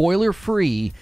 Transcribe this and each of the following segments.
spoiler free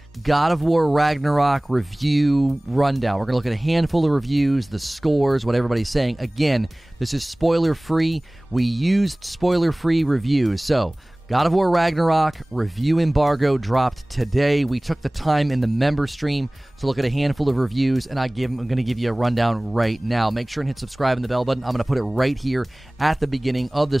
God of War Ragnarok review rundown. We're going to look at a handful of reviews, the scores, what everybody's saying. Again, this is spoiler free. We used spoiler free reviews. So, God of War Ragnarok review embargo dropped today. We took the time in the member stream to look at a handful of reviews, and I give, I'm going to give you a rundown right now. Make sure and hit subscribe and the bell button. I'm going to put it right here at the beginning of the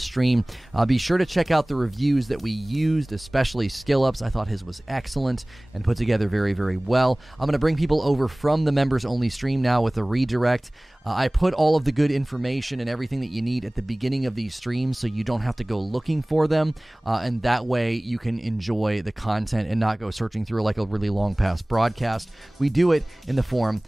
stream. Uh, be sure to check out the reviews that we used, especially Skill Ups. I thought his was excellent and put together very, very well. I'm going to bring people over from the members only stream now with a redirect. Uh, I put all of the good information and everything that you need at the beginning of these streams so you don't have to go looking for them. Uh, and that way you can enjoy the content and not go searching through like a really long past broadcast. We do it in the form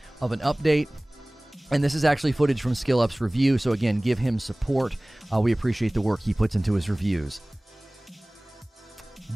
of an update. And this is actually footage from Skill Up's review. So, again, give him support. Uh, we appreciate the work he puts into his reviews.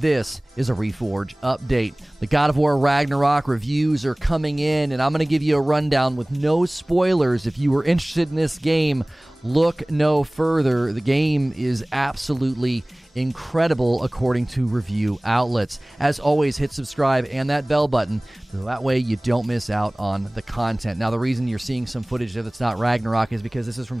This is a Reforge update. The God of War Ragnarok reviews are coming in, and I'm going to give you a rundown with no spoilers. If you were interested in this game, look no further. The game is absolutely incredible according to review outlets. As always, hit subscribe and that bell button so that way you don't miss out on the content. Now, the reason you're seeing some footage there that's not Ragnarok is because this is from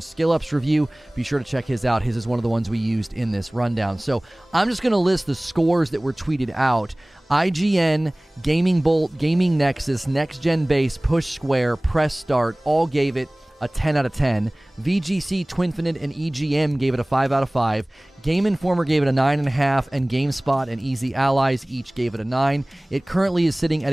SkillUp's review. Be sure to check his out. His is one of the ones we used in this rundown. So I'm just going to list the scores that were tweeted out. IGN, Gaming Bolt, Gaming Nexus, Next Gen Base, Push Square, Press Start all gave it a 10 out of 10. VGC, Twinfinite, and EGM gave it a 5 out of 5. Game Informer gave it a 9.5, and GameSpot and Easy Allies each gave it a 9. It currently is sitting at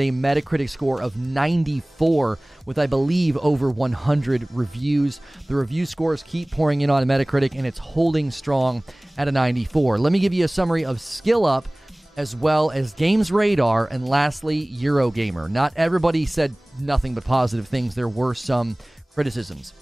a Metacritic score of 94, with I believe over 100 reviews. The review scores keep pouring in on Metacritic, and it's holding strong at a 94. Let me give you a summary of Skill Up as well as Games Radar, and lastly, Eurogamer. Not everybody said nothing but positive things. There were some criticisms.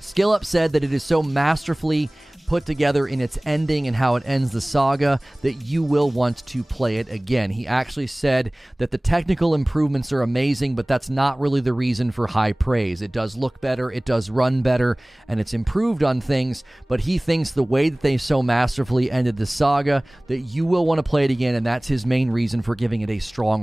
SkillUp said that it is so masterfully put together in its ending and how it ends the saga that you will want to play it again. He actually said that the technical improvements are amazing, but that's not really the reason for high praise. It does look better, it does run better, and it's improved on things, but he thinks the way that they so masterfully ended the saga that you will want to play it again, and that's his main reason for giving it a strong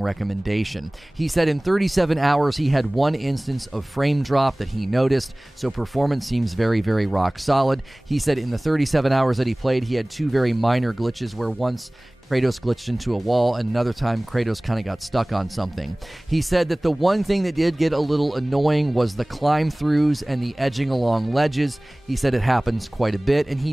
recommendation. He said in 37 hours he had one instance of frame drop that he noticed, so performance seems very, very rock solid. He said in the 37 hours that he played, he had two very minor glitches where once Kratos glitched into a wall, and another time Kratos kind of got stuck on something. He said that the one thing that did get a little annoying was the climb throughs and the edging along ledges. He said it happens quite a bit, and he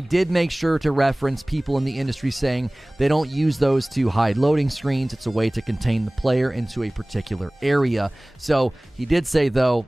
did make sure to reference people in the industry saying they don't use those to hide loading screens. It's a way to contain the player into a particular area. So he did say, though,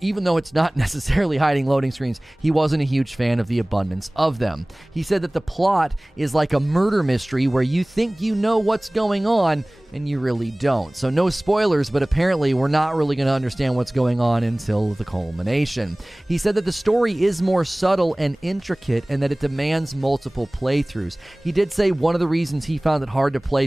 even though it's not necessarily hiding loading screens, he wasn't a huge fan of the abundance of them. He said that the plot is like a murder mystery where you think you know what's going on and you really don't. So, no spoilers, but apparently we're not really going to understand what's going on until the culmination. He said that the story is more subtle and intricate and that it demands multiple playthroughs. He did say one of the reasons he found it hard to play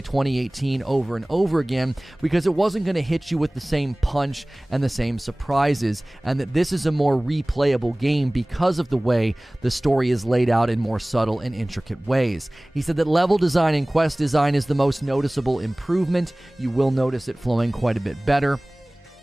2018 over and over again because it wasn't going to hit you with the same punch and the same surprises, and that this is a more replayable game because of the way the story is laid out in more subtle and intricate ways. He said that level design and quest design is the most noticeable improvement. You will notice it flowing quite a bit better.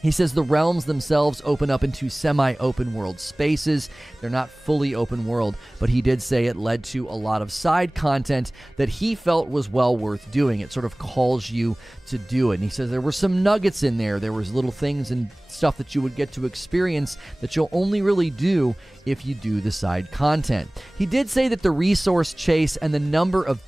He says the realms themselves open up into semi open world spaces. They're not fully open world, but he did say it led to a lot of side content that he felt was well worth doing. It sort of calls you to do it. And he says there were some nuggets in there. There was little things and stuff that you would get to experience that you'll only really do if you do the side content. He did say that the resource chase and the number of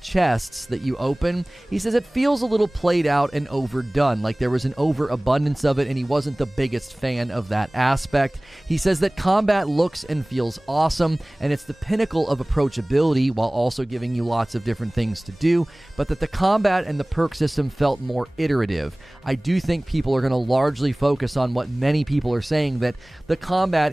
chests that you open, he says it feels a little played out and overdone, like there was an overabundance of it and he wasn't the biggest fan of that aspect. He says that combat looks and feels awesome and it's the pinnacle of approachability while also giving you lots of different things to do, but that the combat and the perk system felt more iterative. I do think people are going to largely focus on what many people are saying that the combat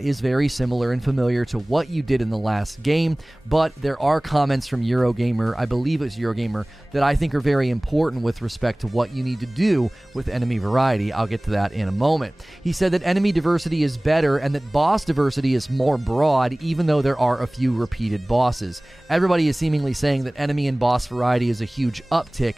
is very similar and familiar to what you did in the last game, but there are comments from Eurogamer, I believe it's Eurogamer, that I think are very important with respect to what you need to do with enemy variety. I'll get to that in a moment. He said that enemy diversity is better and that boss diversity is more broad, even though there are a few repeated bosses. Everybody is seemingly saying that enemy and boss variety is a huge uptick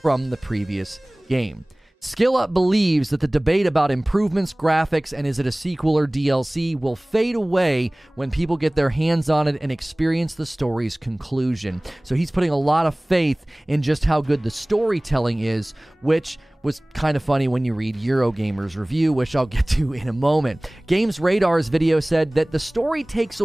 from the previous game. SkillUp believes that the debate about improvements, graphics, and is it a sequel or DLC will fade away when people get their hands on it and experience the story's conclusion. So he's putting a lot of faith in just how good the storytelling is, which was kind of funny when you read Eurogamer's review, which I'll get to in a moment. Games Radar's video said that the story takes a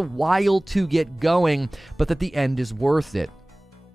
while to get going, but that the end is worth it.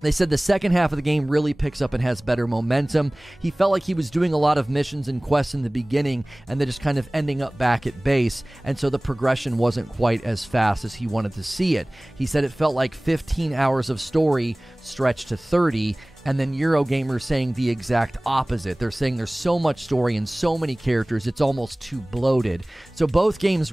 They said the second half of the game really picks up and has better momentum. He felt like he was doing a lot of missions and quests in the beginning and then just kind of ending up back at base, and so the progression wasn't quite as fast as he wanted to see it. He said it felt like 15 hours of story stretched to 30, and then Eurogamer saying the exact opposite. They're saying there's so much story and so many characters, it's almost too bloated. So both Games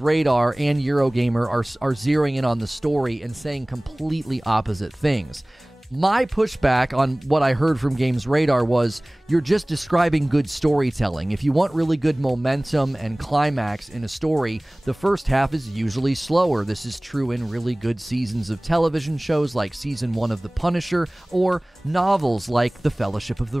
Radar and Eurogamer are, are zeroing in on the story and saying completely opposite things my pushback on what I heard from Games Radar was you're just describing good storytelling. If you want really good momentum and climax in a story, the first half is usually slower. This is true in really good seasons of television shows like season one of The Punisher or novels like The Fellowship of the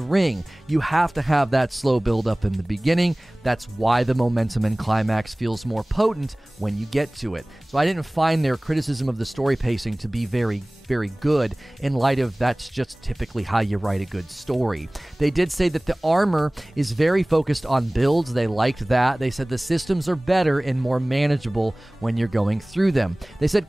Ring. You have to have that slow build up in the beginning. That's why the momentum and climax feels more potent when you get to it. So I didn't find their criticism of the story pacing to be very very good in light of that's just typically how you write a good story. They did say that the armor is very focused on builds. They liked that. They said the systems are better and more manageable when you're going through them. They said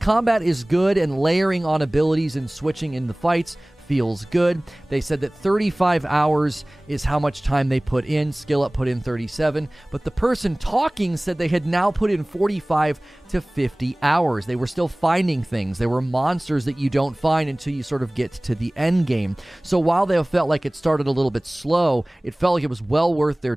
combat is good and layering on abilities and switching in the fights feels good. They said that 35 hours is how much time they put in. SkillUp put in 37, but the person talking said they had now put in 45 to 50 hours. They were still finding things. There were monsters that you don't find until you sort of get to the end game. So while they felt like it started a little bit slow, it felt like it was well worth their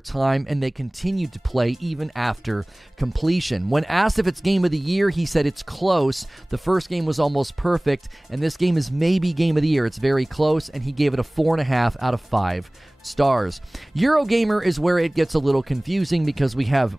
time and they continued to play even after completion. When asked if it's game of the year, he said it's close. The first game was almost perfect, and this game is maybe game of the year. It's very very close, and he gave it a four and a half out of five stars. Eurogamer is where it gets a little confusing because we have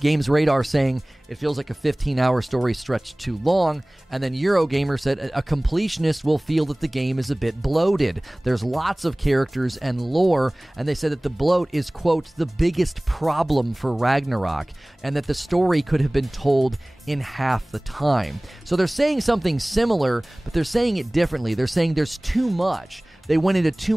Games Radar saying it feels like a 15 hour story stretched too long. And then Eurogamer said a completionist will feel that the game is a bit bloated. There's lots of characters and lore, and they said that the bloat is, quote, the biggest problem for Ragnarok, and that the story could have been told in half the time. So they're saying something similar, but they're saying it differently. They're saying there's too much. They went into too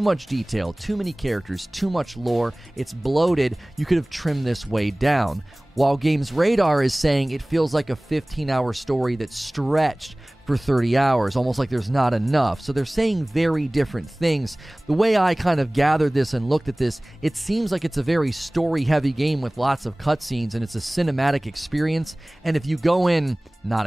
much detail, too many characters, too much lore. It's bloated. You could have trimmed this way down. While Games Radar is saying it feels like a 15 hour story that's stretched for 30 hours, almost like there's not enough. So they're saying very different things. The way I kind of gathered this and looked at this, it seems like it's a very story heavy game with lots of cutscenes and it's a cinematic experience. And if you go in not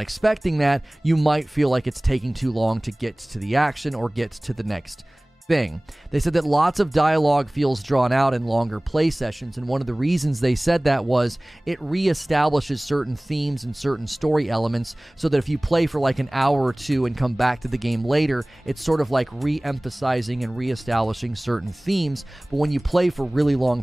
expecting that, you might feel like it's taking too long to get to the action or get to the next thing. They said that lots of dialogue feels drawn out in longer play sessions, and one of the reasons they said that was it reestablishes certain themes and certain story elements so that if you play for like an hour or two and come back to the game later, it's sort of like re emphasizing and reestablishing certain themes. But when you play for really long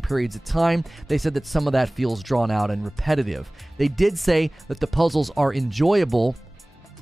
periods of time, they said that some of that feels drawn out and repetitive. They did say that the puzzles are enjoyable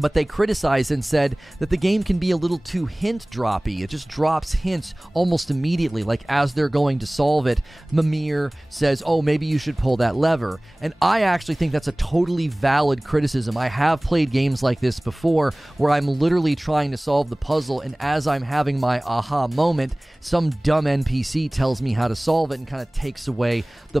but they criticized and said that the game can be a little too hint droppy. It just drops hints almost immediately, like as they're going to solve it, Mimir says, Oh, maybe you should pull that lever. And I actually think that's a totally valid criticism. I have played games like this before where I'm literally trying to solve the puzzle, and as I'm having my aha moment, some dumb NPC tells me how to solve it and kind of takes away the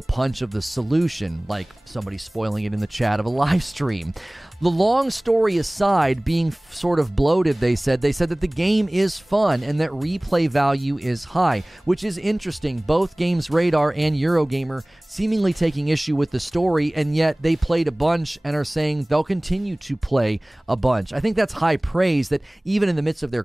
punch of the solution, like somebody spoiling it in the chat of a live stream. The long story aside, being sort of bloated, they said, they said that the game is fun and that replay value is high, which is interesting. Both Games Radar and Eurogamer seemingly taking issue with the story, and yet they played a bunch and are saying they'll continue to play a bunch. I think that's high praise that even in the midst of their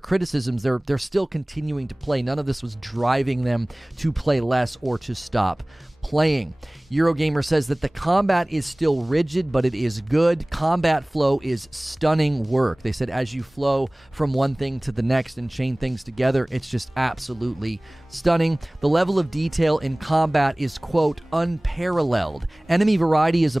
criticisms, they're, they're still continuing to play. None of this was driving them to play less or to stop playing. Eurogamer says that the combat is still rigid, but it is good. Combat flow is stunning work. They said as you flow from one thing to the next and chain things together, it's just absolutely stunning. The level of detail in combat is, quote, unparalleled. Enemy variety is a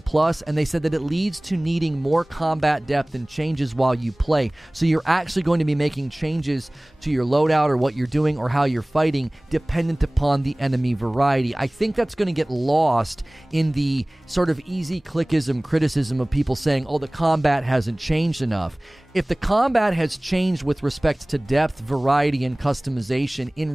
plus, and they said that it leads to needing more combat depth and changes while you play. So you're actually going to be making changes to your loadout or what you're doing or how you're fighting dependent upon the enemy variety. I think that's going to get lost in the sort of easy clickism criticism of people saying, oh, the combat hasn't changed enough. If the combat has changed with respect to depth, variety, and customization in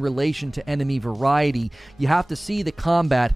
relation to enemy variety, you have to see the combat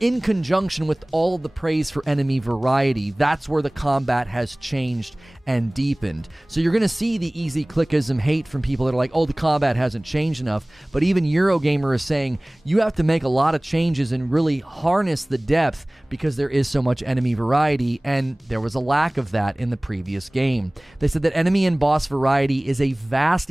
in conjunction with all of the praise for enemy variety, that's where the combat has changed and deepened. So you're going to see the easy clickism hate from people that are like, oh, the combat hasn't changed enough. But even Eurogamer is saying you have to make a lot of changes and really harness the depth because there is so much enemy variety, and there was a lack of that in the previous game. They said that enemy and boss variety is a vast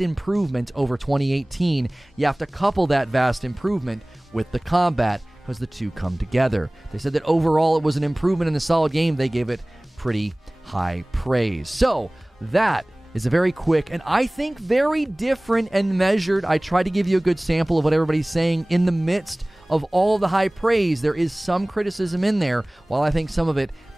improvement over 2018. You have to couple that vast improvement with the combat because the two come together. They said that overall it was an improvement in a solid game. They gave it pretty high praise. So that is a very quick and I think very different and measured. I try to give you a good sample of what everybody's saying in the midst of all the high praise. There is some criticism in there, while I think some of it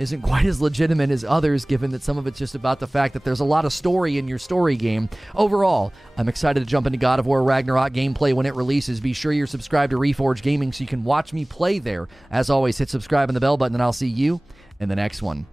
isn't quite as legitimate as others, given that some of it's just about the fact that there's a lot of story in your story game. Overall, I'm excited to jump into God of War Ragnarok gameplay when it releases. Be sure you're subscribed to Reforge Gaming so you can watch me play there. As always, hit subscribe and the bell button, and I'll see you in the next one.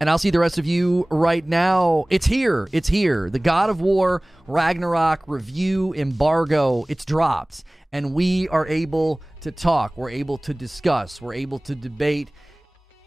And I'll see the rest of you right now. It's here. It's here. The God of War Ragnarok review embargo. It's dropped. And we are able to talk. We're able to discuss. We're able to debate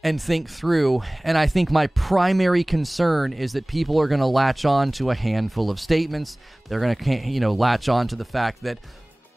and think through. And I think my primary concern is that people are going to latch on to a handful of statements. They're going to, you know, latch on to the fact that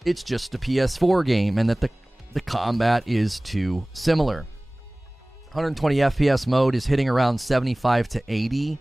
it's just a PS4 game and that the the combat is too similar. 120 FPS mode is hitting around 75 to 80.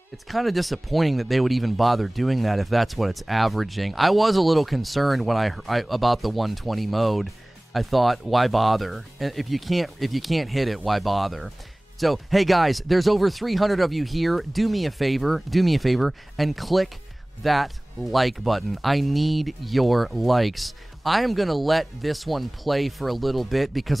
It's kind of disappointing that they would even bother doing that if that's what it's averaging. I was a little concerned when I, I about the 120 mode I thought, why bother? And if you can't if you can't hit it, why bother? So, hey guys, there's over 300 of you here. Do me a favor, do me a favor, and click that like button. I need your likes. I am going to let this one play for a little bit because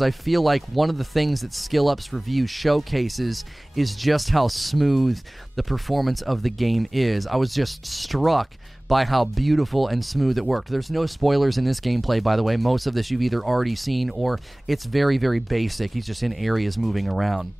I feel like one of the things that Skill Up's review showcases is just how smooth the performance of the game is. I was just struck by how beautiful and smooth it worked. There's no spoilers in this gameplay, by the way. Most of this you've either already seen or it's very, very basic. He's just in areas moving around.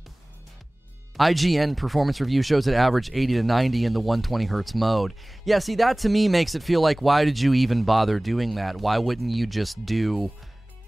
IGN performance review shows it average 80 to 90 in the 120 hertz mode. Yeah, see, that to me makes it feel like why did you even bother doing that? Why wouldn't you just do.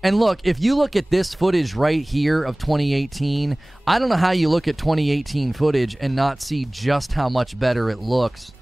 And look, if you look at this footage right here of 2018, I don't know how you look at 2018 footage and not see just how much better it looks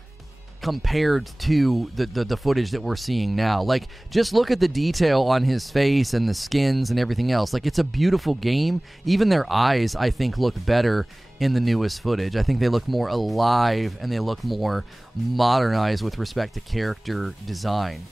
compared to the, the, the footage that we're seeing now. Like, just look at the detail on his face and the skins and everything else. Like, it's a beautiful game. Even their eyes, I think, look better in the newest footage. I think they look more alive and they look more modernized with respect to character design.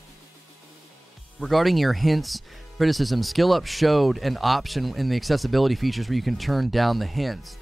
Regarding your hints, criticism, SkillUp showed an option in the accessibility features where you can turn down the hints.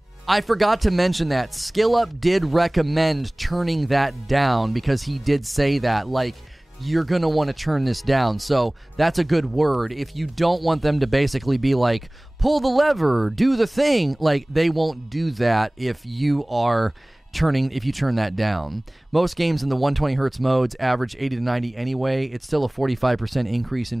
I forgot to mention that SkillUp did recommend turning that down because he did say that like you're going to want to turn this down. So that's a good word. If you don't want them to basically be like pull the lever, do the thing, like they won't do that if you are turning if you turn that down. Most games in the 120 hertz modes average 80 to 90 anyway. It's still a 45% increase in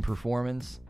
performance.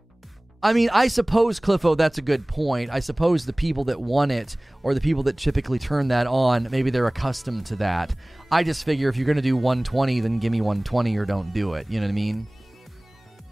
I mean, I suppose, Cliffo, that's a good point. I suppose the people that want it or the people that typically turn that on, maybe they're accustomed to that. I just figure if you're going to do 120, then give me 120 or don't do it. You know what I mean?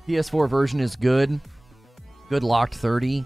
PS4 version is good. Good locked 30.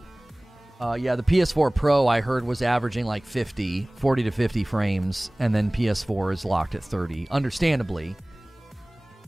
Uh, yeah, the PS4 Pro I heard was averaging like 50, 40 to 50 frames, and then PS4 is locked at 30. Understandably.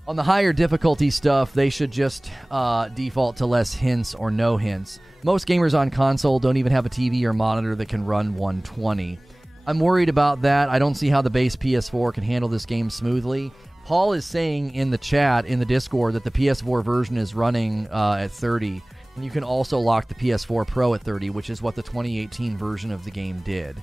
On the higher difficulty stuff, they should just uh, default to less hints or no hints. Most gamers on console don't even have a TV or monitor that can run 120. I'm worried about that. I don't see how the base PS4 can handle this game smoothly. Paul is saying in the chat in the Discord that the PS4 version is running uh, at 30. And you can also lock the PS4 Pro at 30, which is what the 2018 version of the game did.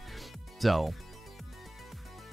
So,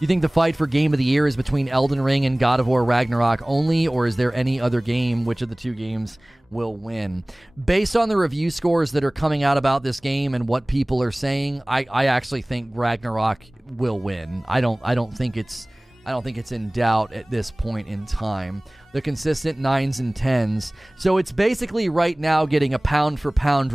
you think the fight for game of the year is between Elden Ring and God of War Ragnarok only, or is there any other game? Which of the two games will win? Based on the review scores that are coming out about this game and what people are saying, I, I actually think Ragnarok will win. I don't I don't think it's I don't think it's in doubt at this point in time. The consistent nines and tens. So it's basically right now getting a pound for pound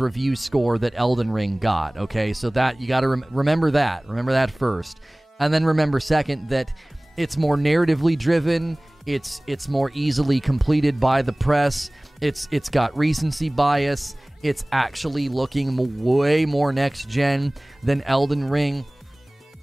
review score that Elden Ring got. Okay, so that you got to rem- remember that. Remember that first, and then remember second that it's more narratively driven. It's it's more easily completed by the press. It's it's got recency bias. It's actually looking way more next gen than Elden Ring.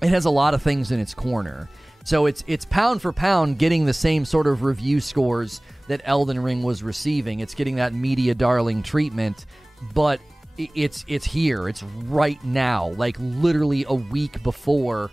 It has a lot of things in its corner. So it's it's pound for pound getting the same sort of review scores that Elden Ring was receiving. It's getting that media darling treatment, but it's it's here. It's right now, like literally a week before,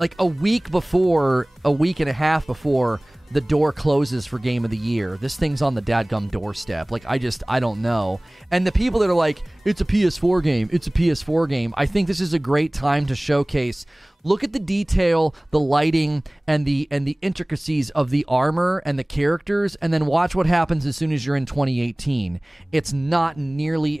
like a week before, a week and a half before the door closes for game of the year. This thing's on the dadgum doorstep. Like I just I don't know. And the people that are like, it's a PS4 game, it's a PS4 game. I think this is a great time to showcase look at the detail, the lighting, and the and the intricacies of the armor and the characters, and then watch what happens as soon as you're in 2018. It's not nearly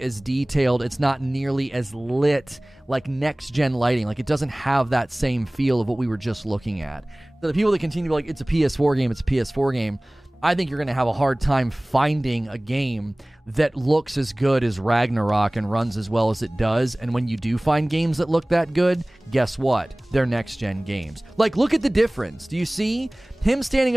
as detailed. It's not nearly as lit like next gen lighting. Like it doesn't have that same feel of what we were just looking at. So the people that continue to be like, it's a PS4 game, it's a PS4 game. I think you're going to have a hard time finding a game that looks as good as Ragnarok and runs as well as it does. And when you do find games that look that good, guess what? They're next gen games. Like, look at the difference. Do you see him standing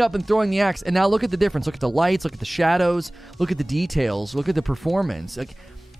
up and throwing the axe? And now look at the difference. Look at the lights, look at the shadows, look at the details, look at the performance. Like,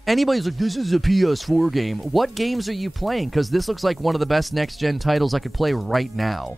anybody's like, this is a PS4 game. What games are you playing? Because this looks like one of the best next gen titles I could play right now.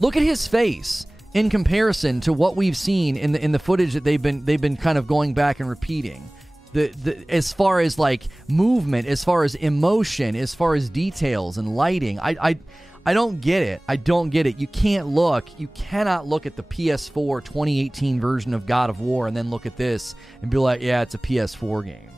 Look at his face in comparison to what we've seen in the in the footage that they've been they've been kind of going back and repeating. The, the as far as like movement, as far as emotion, as far as details and lighting, I I I don't get it. I don't get it. You can't look, you cannot look at the PS4 2018 version of God of War and then look at this and be like, yeah, it's a PS4 game.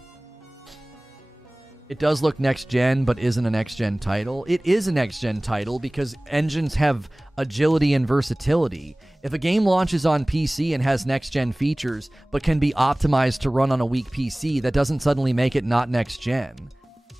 It does look next gen, but isn't a next gen title. It is a next gen title because engines have agility and versatility. If a game launches on PC and has next gen features, but can be optimized to run on a weak PC, that doesn't suddenly make it not next gen.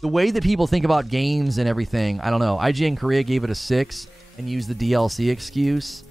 The way that people think about games and everything, I don't know. IGN Korea gave it a 6 and used the DLC excuse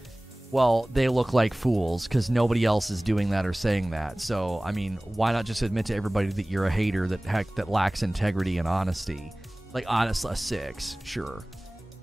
well, they look like fools because nobody else is doing that or saying that. So, I mean, why not just admit to everybody that you're a hater that heck that lacks integrity and honesty? Like, honest, a six, sure.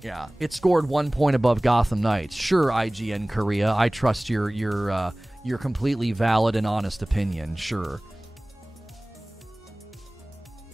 Yeah, it scored one point above Gotham Knights. Sure, IGN Korea, I trust your your uh, your completely valid and honest opinion. Sure.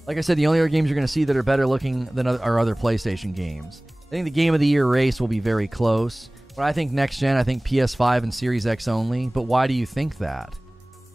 Like I said, the only other games you're going to see that are better looking than are other PlayStation games. I think the Game of the Year race will be very close. But I think next gen, I think PS5 and Series X only. But why do you think that?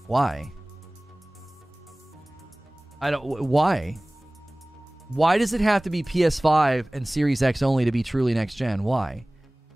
Why? I don't. Why? Why does it have to be PS5 and Series X only to be truly next gen? Why?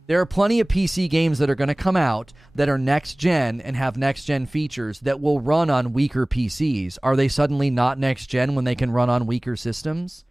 There are plenty of PC games that are going to come out that are next gen and have next gen features that will run on weaker PCs. Are they suddenly not next gen when they can run on weaker systems?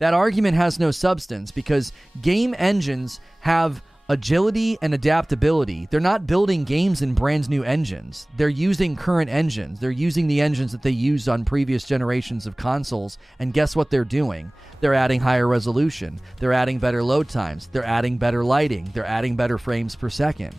That argument has no substance because game engines have agility and adaptability. They're not building games in brand new engines. They're using current engines. They're using the engines that they used on previous generations of consoles. And guess what they're doing? They're adding higher resolution. They're adding better load times. They're adding better lighting. They're adding better frames per second.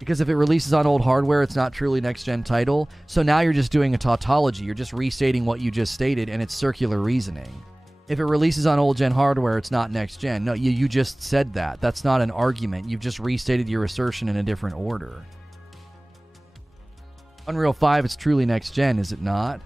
Because if it releases on old hardware, it's not truly next gen title. So now you're just doing a tautology. You're just restating what you just stated, and it's circular reasoning. If it releases on old gen hardware, it's not next gen. No, you, you just said that. That's not an argument. You've just restated your assertion in a different order. Unreal 5 is truly next gen, is it not?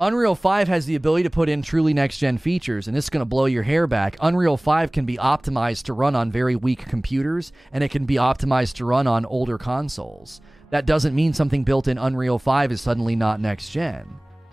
Unreal 5 has the ability to put in truly next gen features, and this is going to blow your hair back. Unreal 5 can be optimized to run on very weak computers, and it can be optimized to run on older consoles. That doesn't mean something built in Unreal 5 is suddenly not next gen.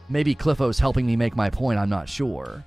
Maybe Cliffo's helping me make my point, I'm not sure.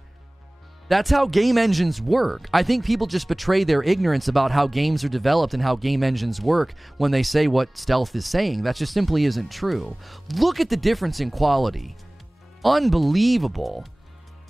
That's how game engines work. I think people just betray their ignorance about how games are developed and how game engines work when they say what Stealth is saying. That just simply isn't true. Look at the difference in quality. Unbelievable.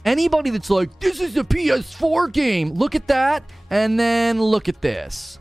Anybody that's like, this is a PS4 game, look at that, and then look at this.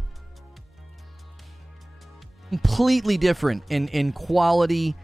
Completely different in, in quality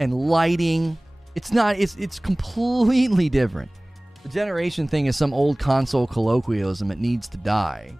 and lighting. It's not, it's, it's completely different. The generation thing is some old console colloquialism. It needs to die.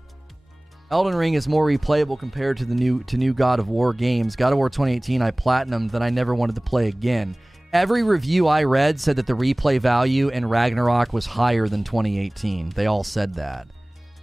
Elden Ring is more replayable compared to the new to new God of War games. God of War 2018 I platinumed that I never wanted to play again. Every review I read said that the replay value in Ragnarok was higher than 2018. They all said that.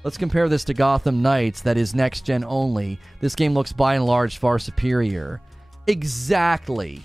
Let's compare this to Gotham Knights, that is next gen only. This game looks by and large far superior. Exactly.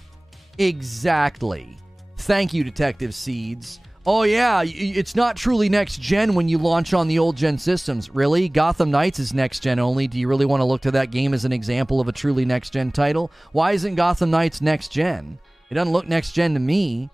Exactly. Thank you, Detective Seeds. Oh, yeah, it's not truly next gen when you launch on the old gen systems. Really? Gotham Knights is next gen only. Do you really want to look to that game as an example of a truly next gen title? Why isn't Gotham Knights next gen? It doesn't look next gen to me.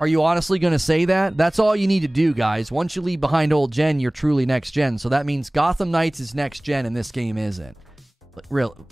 Are you honestly going to say that? That's all you need to do, guys. Once you leave behind old gen, you're truly next gen. So that means Gotham Knights is next gen and this game isn't. Really?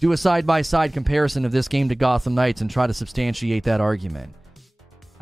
Do a side by side comparison of this game to Gotham Knights and try to substantiate that argument.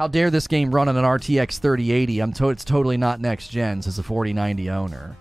How dare this game run on an RTX 3080? I'm to- it's totally not next gen as a 4090 owner.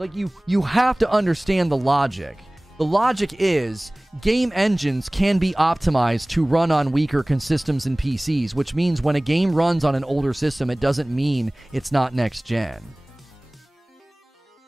Like you you have to understand the logic. The logic is game engines can be optimized to run on weaker systems and PCs, which means when a game runs on an older system, it doesn't mean it's not next gen.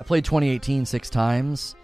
I played 2018 six times,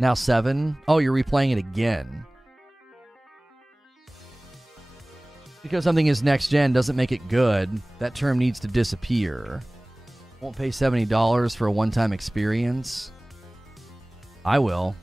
now seven. Oh, you're replaying it again. Because something is next gen doesn't make it good. That term needs to disappear. Won't pay $70 for a one time experience. I will.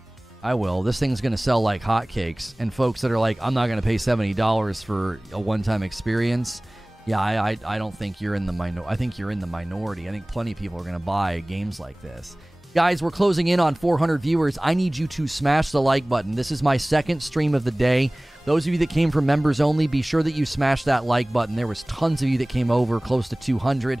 I will. This thing's going to sell like hotcakes. And folks that are like, I'm not going to pay $70 for a one time experience. Yeah, I, I, I, don't think you're in the minor. I think you're in the minority. I think plenty of people are going to buy games like this. Guys, we're closing in on 400 viewers. I need you to smash the like button. This is my second stream of the day. Those of you that came from members only, be sure that you smash that like button. There was tons of you that came over, close to 200,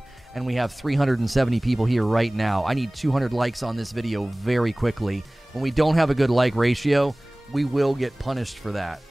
and we have 370 people here right now. I need 200 likes on this video very quickly. When we don't have a good like ratio, we will get punished for that.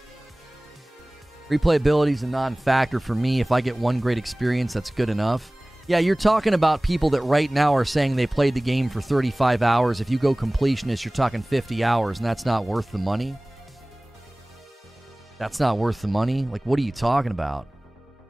Replayability is a non factor for me. If I get one great experience, that's good enough. Yeah, you're talking about people that right now are saying they played the game for 35 hours. If you go completionist, you're talking 50 hours, and that's not worth the money. That's not worth the money? Like, what are you talking about?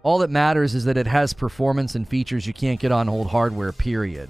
All that matters is that it has performance and features you can't get on old hardware, period.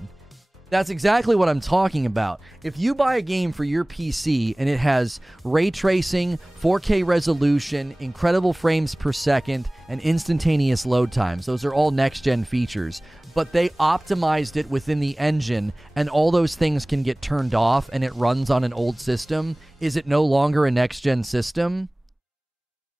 That's exactly what I'm talking about. If you buy a game for your PC and it has ray tracing, 4K resolution, incredible frames per second, and instantaneous load times, those are all next gen features, but they optimized it within the engine and all those things can get turned off and it runs on an old system, is it no longer a next gen system?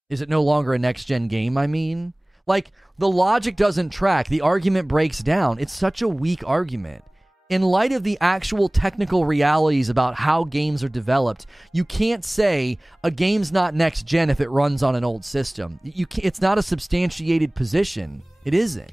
Is it no longer a next gen game, I mean? Like, the logic doesn't track. The argument breaks down. It's such a weak argument in light of the actual technical realities about how games are developed, you can't say a game's not next gen if it runs on an old system. You it's not a substantiated position. It isn't.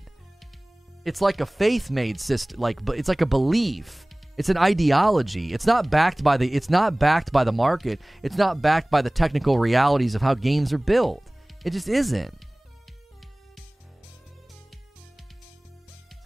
It's like a faith-made system, like it's like a belief. It's an ideology. It's not backed by the it's not backed by the market. It's not backed by the technical realities of how games are built. It just isn't.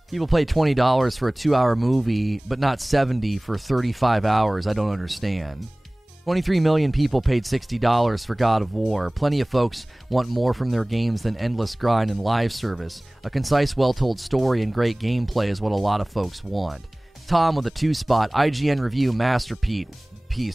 people pay twenty dollars for a two-hour movie, but not seventy for thirty-five hours. I don't understand. 23 million people paid $60 for God of War. Plenty of folks want more from their games than endless grind and live service. A concise, well told story and great gameplay is what a lot of folks want. Tom with a two spot. IGN review masterpiece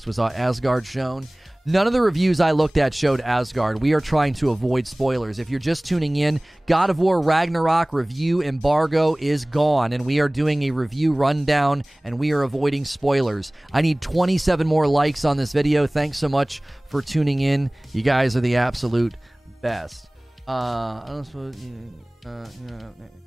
was Asgard shown. None of the reviews I looked at showed Asgard. We are trying to avoid spoilers. If you're just tuning in, God of War Ragnarok review embargo is gone, and we are doing a review rundown, and we are avoiding spoilers. I need 27 more likes on this video. Thanks so much for tuning in. You guys are the absolute best. Uh, I don't suppose you, uh,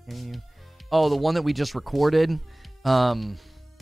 can you? Oh, the one that we just recorded. Um,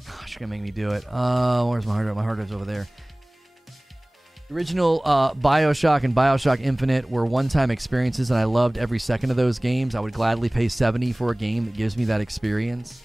gosh, you're gonna make me do it. Uh, where's my hard drive? My hard drive's over there. The original uh, Bioshock and Bioshock Infinite were one time experiences, and I loved every second of those games. I would gladly pay 70 for a game that gives me that experience.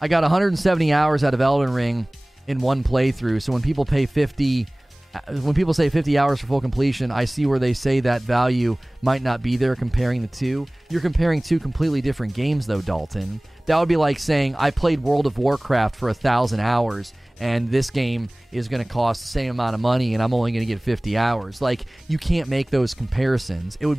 I got 170 hours out of Elden Ring in one playthrough, so when people pay 50 uh, when people say 50 hours for full completion, I see where they say that value might not be there comparing the two. You're comparing two completely different games, though, Dalton. That would be like saying I played World of Warcraft for a thousand hours, and this game is going to cost the same amount of money, and I'm only going to get 50 hours. Like you can't make those comparisons. It would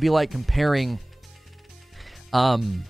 be like comparing, um,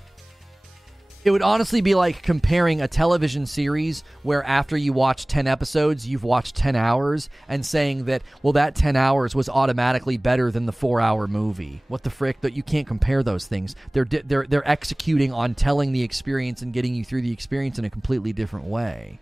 it would honestly be like comparing a television series where after you watch 10 episodes, you've watched 10 hours and saying that, well, that 10 hours was automatically better than the four hour movie. What the frick? That you can't compare those things. They're, they're, they're executing on telling the experience and getting you through the experience in a completely different way.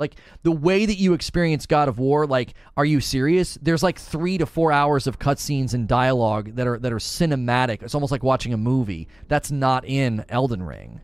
Like the way that you experience God of War, like, are you serious? There's like three to four hours of cutscenes and dialogue that are that are cinematic. It's almost like watching a movie. That's not in Elden Ring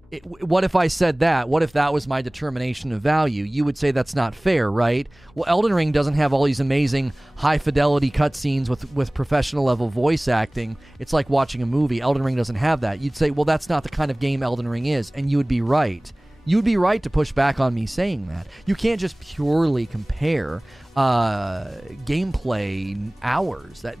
it, what if I said that? What if that was my determination of value? You would say that's not fair, right? Well, Elden Ring doesn't have all these amazing high fidelity cutscenes with with professional level voice acting. It's like watching a movie. Elden Ring doesn't have that. You'd say, well, that's not the kind of game Elden Ring is, and you would be right. You would be right to push back on me saying that. You can't just purely compare uh, gameplay hours. That,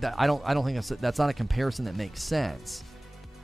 that I don't I don't think that's that's not a comparison that makes sense.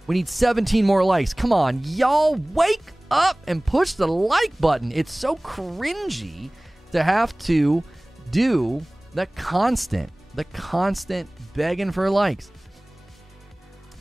We need 17 more likes. Come on, y'all, wake up and push the like button. It's so cringy to have to do the constant, the constant begging for likes.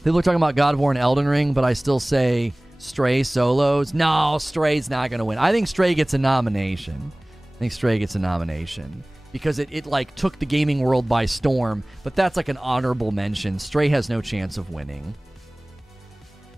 People are talking about God of War and Elden Ring, but I still say Stray solos. No, Stray's not going to win. I think Stray gets a nomination. I think Stray gets a nomination because it, it like took the gaming world by storm, but that's like an honorable mention. Stray has no chance of winning.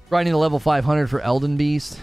Grinding to level 500 for Elden Beast.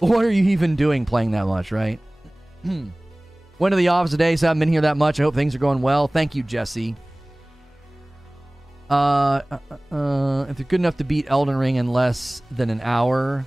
What are you even doing playing that much, right? Went to the office today, so I haven't been here that much. I hope things are going well. Thank you, Jesse. Uh, uh, uh, if you're good enough to beat Elden Ring in less than an hour,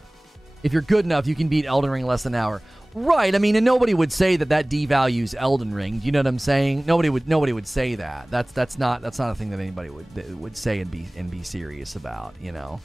if you're good enough, you can beat Elden Ring in less than an hour. Right. I mean, and nobody would say that that devalues Elden Ring. You know what I'm saying? Nobody would. Nobody would say that. That's that's not that's not a thing that anybody would would say and be and be serious about. You know.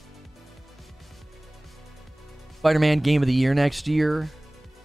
Spider Man Game of the Year next year.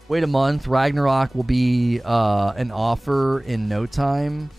Wait a month. Ragnarok will be uh, an offer in no time.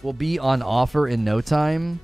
Will be on offer in no time.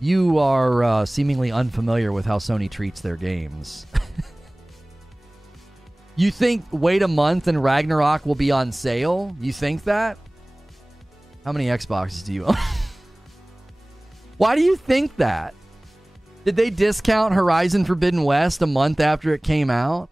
You are uh, seemingly unfamiliar with how Sony treats their games. you think wait a month and Ragnarok will be on sale? You think that? How many Xboxes do you own? Why do you think that? Did they discount Horizon Forbidden West a month after it came out?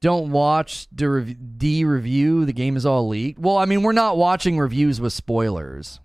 Don't watch D review. The game is all leaked. Well, I mean, we're not watching reviews with spoilers.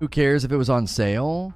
Who cares if it was on sale?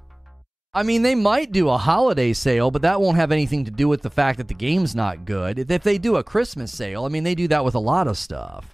I mean, they might do a holiday sale, but that won't have anything to do with the fact that the game's not good. If they do a Christmas sale, I mean, they do that with a lot of stuff.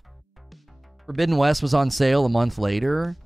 Forbidden West was on sale a month later.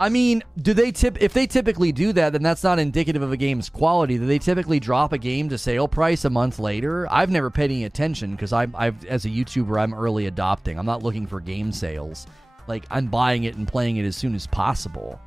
I mean, do they tip if they typically do that, then that's not indicative of a game's quality. Do they typically drop a game to sale price a month later? I've never paid any attention because I, I've as a YouTuber, I'm early adopting. I'm not looking for game sales. Like I'm buying it and playing it as soon as possible.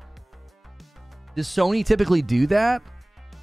Does Sony typically do that?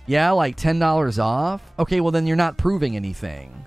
Yeah, like ten dollars off. Okay, well then you're not proving anything.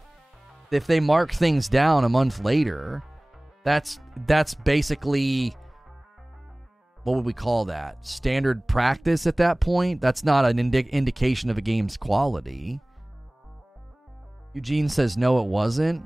If they mark things down a month later, that's that's basically what would we call that? Standard practice at that point? That's not an indi- indication of a game's quality. Eugene says no, it wasn't.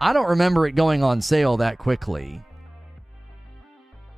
I don't remember it going on sale that quickly.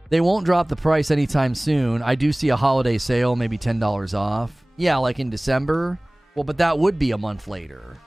They won't drop the price anytime soon. I do see a holiday sale, maybe $10 off. Yeah, like in December. Well, but that would be a month later.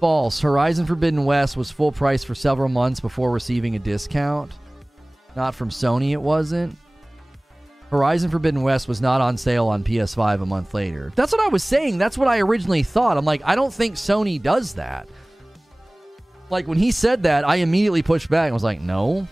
False. Horizon Forbidden West was full price for several months before receiving a discount. Not from Sony, it wasn't. Horizon Forbidden West was not on sale on PS5 a month later. That's what I was saying. That's what I originally thought. I'm like, I don't think Sony does that. Like, when he said that, I immediately pushed back. and was like, no.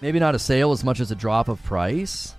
Maybe not a sale as much as a drop of price.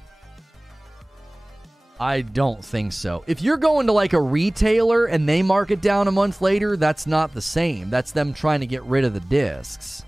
I don't think so. If you're going to like a retailer and they mark it down a month later, that's not the same. That's them trying to get rid of the discs.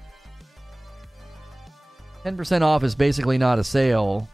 10% off is basically not a sale.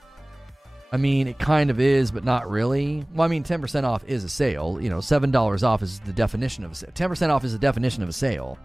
I mean, it kind of is, but not really. Well, I mean, 10% off is a sale. You know, $7 off is the definition of a sale. 10% off is the definition of a sale.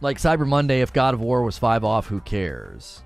Like Cyber Monday, if God of War was five off, who cares?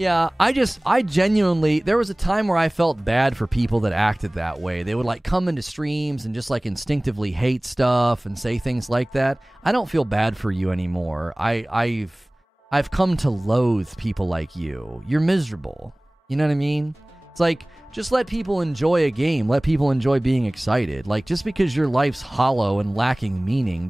Yeah, I just, I genuinely, there was a time where I felt bad for people that acted that way. They would like come into streams and just like instinctively hate stuff and say things like that. I don't feel bad for you anymore. I, I've, I've come to loathe people like you. You're miserable. You know what I mean? It's like, just let people enjoy a game. Let people enjoy being excited. Like, just because your life's hollow and lacking meaning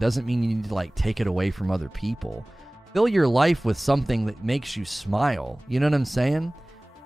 doesn't mean you need to like take it away from other people fill your life with something that makes you smile. You know what I'm saying?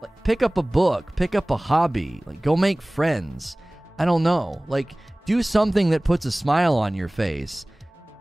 Like pick up a book, pick up a hobby, like go make friends. I don't know. Like do something that puts a smile on your face.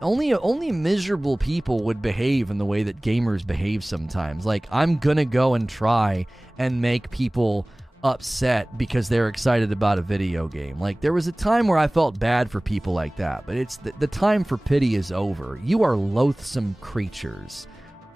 Only only miserable people would behave in the way that gamers behave sometimes. Like I'm going to go and try and make people upset because they're excited about a video game. Like there was a time where I felt bad for people like that, but it's the, the time for pity is over. You are loathsome creatures.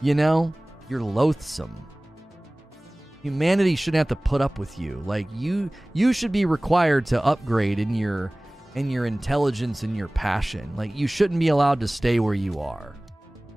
You know, you're loathsome. Humanity shouldn't have to put up with you. Like you you should be required to upgrade in your in your intelligence and your passion. Like you shouldn't be allowed to stay where you are.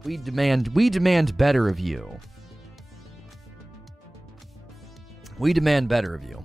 We demand we demand better of you. We demand better of you.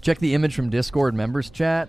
Check the image from Discord members chat.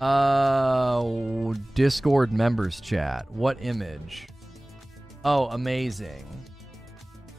Uh, Discord members chat. What image? Oh, amazing.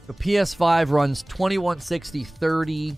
The PS5 runs 2160 30,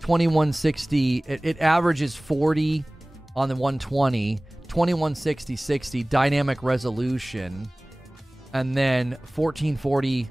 2160. It, it averages 40 on the 120, 2160 60 dynamic resolution, and then 1440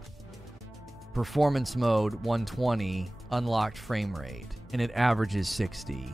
performance mode 120 unlocked frame rate and it averages 60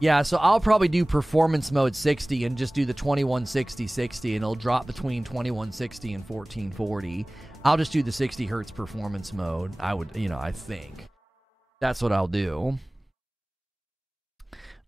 yeah so i'll probably do performance mode 60 and just do the 2160 60 and it'll drop between 2160 and 1440 i'll just do the 60 hertz performance mode i would you know i think. That's what i'll do.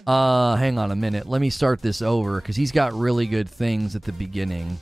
Uh hang on a minute. Let me start this over because he's got really good things at the beginning.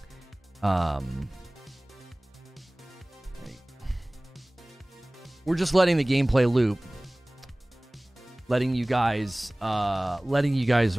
Um we're just letting the gameplay loop letting you guys uh, letting you guys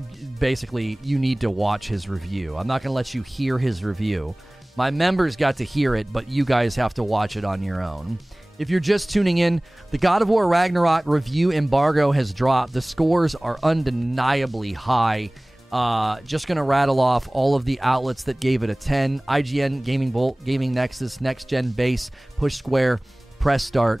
basically you need to watch his review. I'm not going to let you hear his review. My members got to hear it but you guys have to watch it on your own. If you're just tuning in the god of war ragnarok review embargo has dropped. The scores are undeniably high. Uh, just going to rattle off all of the outlets that gave it a 10 ign gaming bolt gaming nexus next gen base push square press start.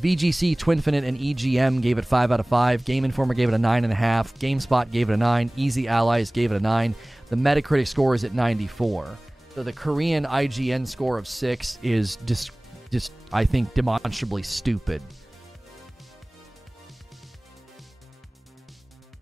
VGC, Twinfinite, and EGM gave it 5 out of 5. Game Informer gave it a 9.5. GameSpot gave it a 9. Easy Allies gave it a 9. The Metacritic score is at 94. So the Korean IGN score of 6 is just, just I think, demonstrably stupid.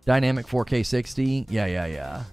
Dynamic 4K 60. Yeah, yeah, yeah.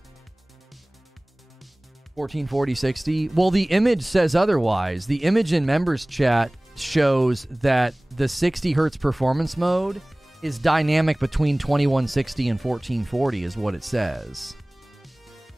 1440 60. Well, the image says otherwise. The image in members chat shows that the 60 hertz performance mode is dynamic between 2160 and 1440 is what it says.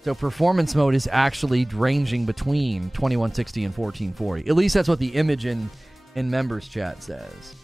So performance mode is actually ranging between 2160 and 1440. At least that's what the image in in members chat says.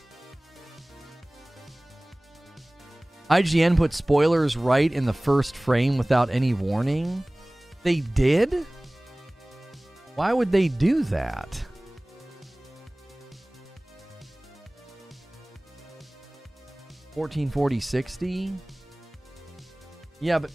IGN put spoilers right in the first frame without any warning. They did? Why would they do that? 1440 60. Yeah, but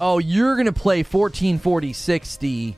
oh, you're gonna play 1440 60.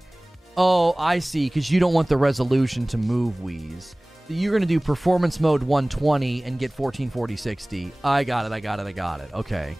Oh, I see, because you don't want the resolution to move, Wheeze. You're gonna do performance mode 120 and get 1440 60. I got it. I got it. I got it. Okay.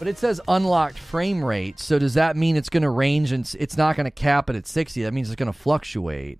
But it says unlocked frame rate, so does that mean it's going to range and it's not going to cap it at 60? That means it's going to fluctuate.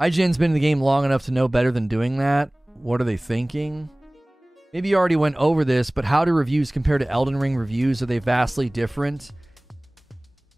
IGN's been in the game long enough to know better than doing that. What are they thinking? Maybe you already went over this, but how do reviews compare to Elden Ring reviews? Are they vastly different?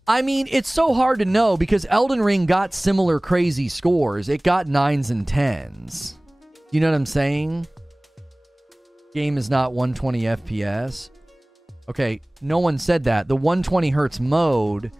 I mean, it's so hard to know because Elden Ring got similar crazy scores. It got nines and tens. You know what I'm saying? Game is not 120 FPS. Okay, no one said that. The 120 hertz mode,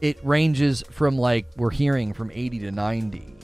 it ranges from like we're hearing from 80 to 90.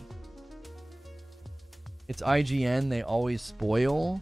It's IGN. They always spoil.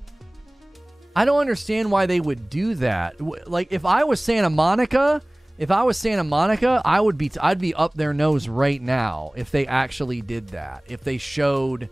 I don't understand why they would do that. Like if I was Santa Monica, if I was Santa Monica, I would be I'd be up their nose right now if they actually did that. If they showed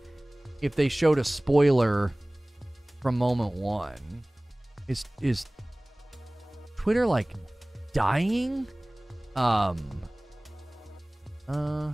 if they showed a spoiler from moment 1. Is is Twitter like dying? Um uh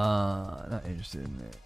Uh, not interested in it.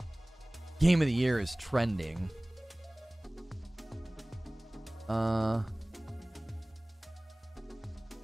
Game of the year is trending. Uh,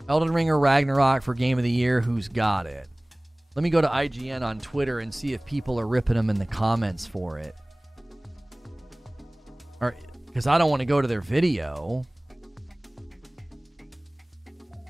Elden Ring or Ragnarok for Game of the Year. Who's got it? Let me go to IGN on Twitter and see if people are ripping them in the comments for it. Or because I don't want to go to their video.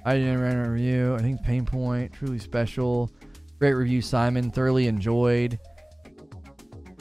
IGN ran a review. I think Pain Point truly special. Great review, Simon. Thoroughly enjoyed.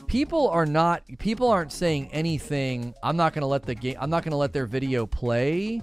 People are not. People aren't saying anything. I'm not gonna let the game. I'm not gonna let their video play.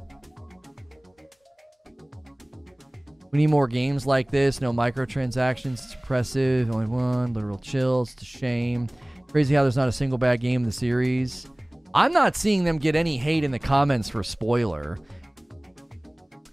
We need more games like this. No microtransactions. It's oppressive. Only one. Literal chills. It's a shame. Crazy how there's not a single bad game in the series. I'm not seeing them get any hate in the comments for spoiler.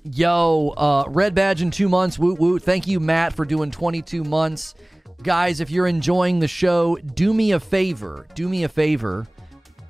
Yo, uh, red badge in two months. Woot woot. Thank you, Matt, for doing 22 months. Guys, if you're enjoying the show, do me a favor. Do me a favor.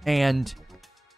And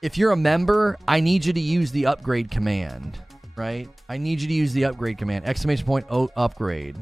if you're a member, I need you to use the upgrade command, right? I need you to use the upgrade command. Exclamation point o- upgrade.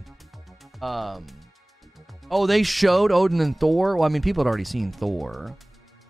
Um, oh, they showed Odin and Thor. Well, I mean, people had already seen Thor.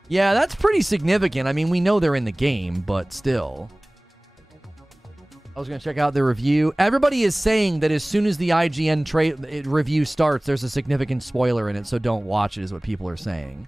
Yeah, that's pretty significant. I mean, we know they're in the game, but still. I was going to check out the review. Everybody is saying that as soon as the IGN tra- review starts, there's a significant spoiler in it, so don't watch it, is what people are saying.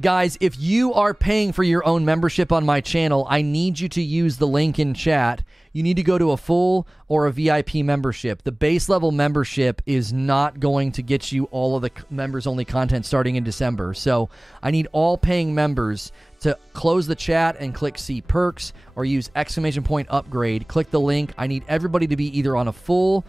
Guys, if you are paying for your own membership on my channel, I need you to use the link in chat. You need to go to a full or a VIP membership. The base level membership is not going to get you all of the members only content starting in December. So I need all paying members to close the chat and click see perks or use exclamation point upgrade. Click the link. I need everybody to be either on a full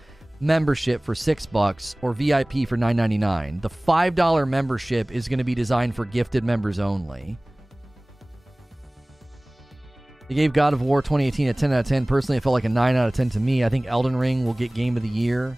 membership for six bucks or VIP for nine ninety nine. The five dollar membership is going to be designed for gifted members only. They gave God of War 2018 a 10 out of 10. Personally, it felt like a 9 out of 10 to me. I think Elden Ring will get Game of the Year.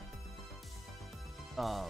Um,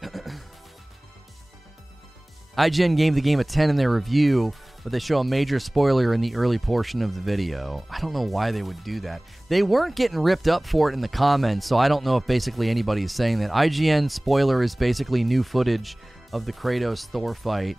IGN gave the game a 10 in their review, but they show a major spoiler in the early portion of the video. I don't know why they would do that. They weren't getting ripped up for it in the comments, so I don't know if basically anybody is saying that. IGN spoiler is basically new footage of the Kratos Thor fight.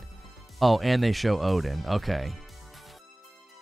Oh, and they show Odin. Okay.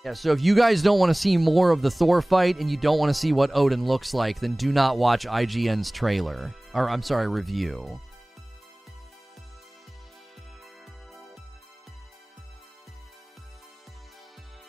Yeah, so if you guys don't want to see more of the Thor fight and you don't want to see what Odin looks like, then do not watch IGN's trailer. Or, I'm sorry, review.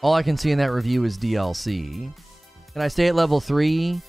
All I can see in that review is DLC. Can I stay at level 3?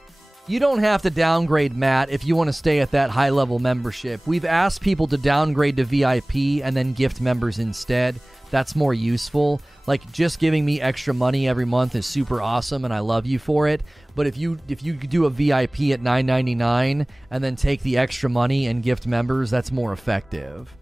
You don't have to downgrade, Matt, if you want to stay at that high level membership. We've asked people to downgrade to VIP and then gift members instead. That's more useful. Like just giving me extra money every month is super awesome and I love you for it. But if you if you do a VIP at 9.99 and then take the extra money and gift members, that's more effective.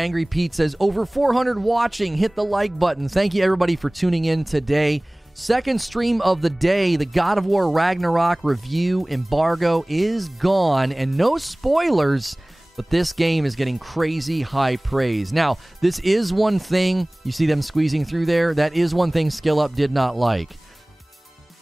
Angry Pete says, over 400 watching. Hit the like button. Thank you, everybody, for tuning in today. Second stream of the day, the God of War Ragnarok review embargo is gone, and no spoilers, but this game is getting crazy high praise. Now, this is one thing, you see them squeezing through there, that is one thing Skill Up did not like.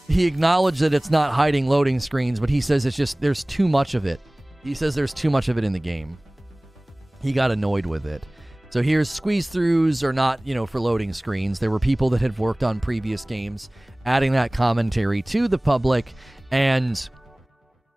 He acknowledged that it's not hiding loading screens, but he says it's just, there's too much of it. He says there's too much of it in the game he got annoyed with it. So here's squeeze throughs are not, you know, for loading screens. There were people that had worked on previous games adding that commentary to the public and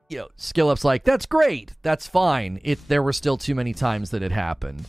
you know, skill up's like, that's great, that's fine. It there were still too many times that it happened.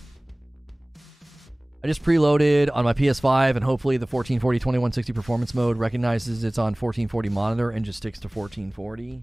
I just preloaded on my PS5 and hopefully the 1440 2160 performance mode recognizes it's on 1440 monitor and just sticks to 1440.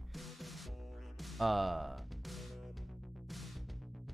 Uh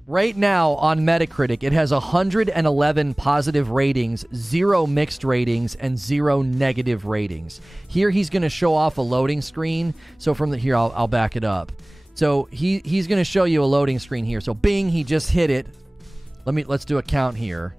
Right now on Metacritic, it has 111 positive ratings, zero mixed ratings, and zero negative ratings. Here, he's going to show off a loading screen. So from the here, I'll, I'll back it up. So he he's going to show you a loading screen here. So Bing, he just hit it. Let me let's do a count here.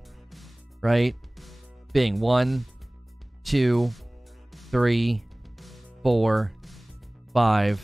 Right? Bing, one, two, three, four, five,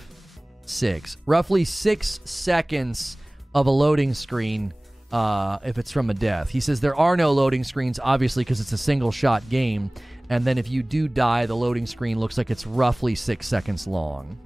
six. Roughly six seconds of a loading screen uh, if it's from a death. He says there are no loading screens, obviously, because it's a single shot game. And then if you do die, the loading screen looks like it's roughly six seconds long.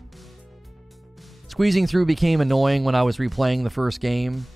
Squeezing through became annoying when I was replaying the first game.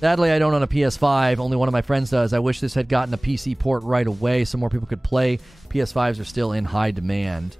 Sadly, I don't own a PS5. Only one of my friends does. I wish this had gotten a PC port right away so more people could play. PS5s are still in high demand.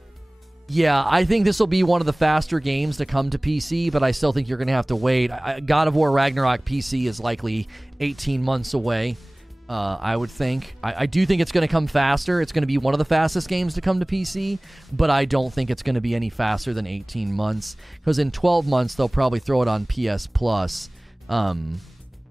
Yeah, I think this will be one of the faster games to come to PC, but I still think you're going to have to wait. I, God of War Ragnarok PC is likely 18 months away. Uh, I would think. I, I do think it's going to come faster. It's going to be one of the fastest games to come to PC, but I don't think it's going to be any faster than 18 months because in 12 months they'll probably throw it on PS Plus. Um,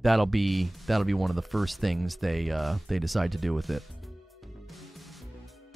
that'll be that'll be one of the first things they uh, they decide to do with it.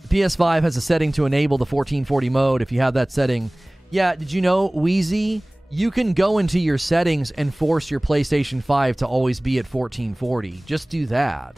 The PS5 has a setting to enable the 1440 mode. If you have that setting, yeah. Did you know, Wheezy? You can go into your settings and force your PlayStation 5 to always be at 1440. Just do that.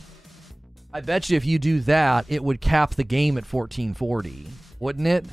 I bet you if you do that, it would cap the game at 1440, wouldn't it?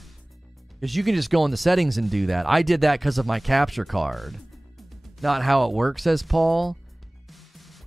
Because you can just go in the settings and do that. I did that because of my capture card. Not how it works, says Paul.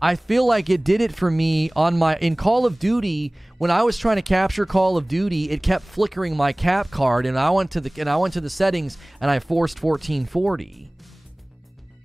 I feel like it did it for me on my in Call of Duty when I was trying to capture Call of Duty. It kept flickering my cap card, and I went to the and I went to the settings and I forced 1440,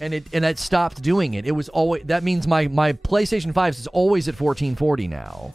and it and it stopped doing it. It was always that means my my PlayStation 5 is always at 1440 now.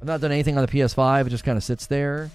I've not done anything on the PS5. It just kind of sits there.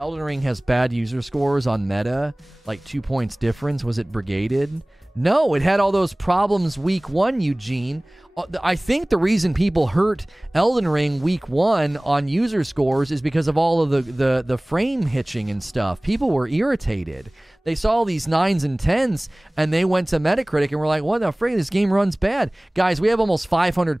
Elden Ring has bad user scores on meta, like two points difference. Was it brigaded? No, it had all those problems week one, Eugene. Uh, I think the reason people hurt Elden Ring week one on user scores is because of all of the, the, the frame hitching and stuff. People were irritated. They saw these nines and tens and they went to Metacritic and were like, what the frig? This game runs bad. Guys, we have almost 500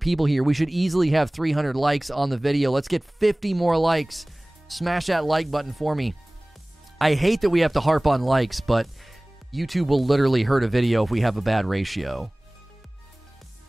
people here. We should easily have 300 likes on the video. Let's get 50 more likes. Smash that like button for me. I hate that we have to harp on likes, but YouTube will literally hurt a video if we have a bad ratio.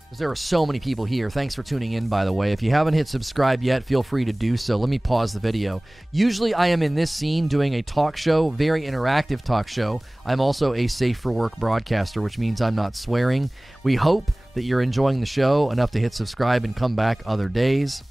Because there are so many people here. Thanks for tuning in, by the way. If you haven't hit subscribe yet, feel free to do so. Let me pause the video. Usually, I am in this scene doing a talk show, very interactive talk show. I'm also a safe for work broadcaster, which means I'm not swearing. We hope that you're enjoying the show enough to hit subscribe and come back other days.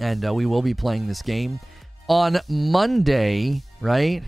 And uh, we will be playing this game on Monday, right?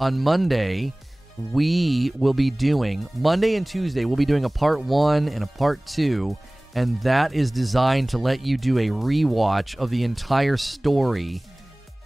On Monday, we will be doing Monday and Tuesday. We'll be doing a part one and a part two, and that is designed to let you do a rewatch of the entire story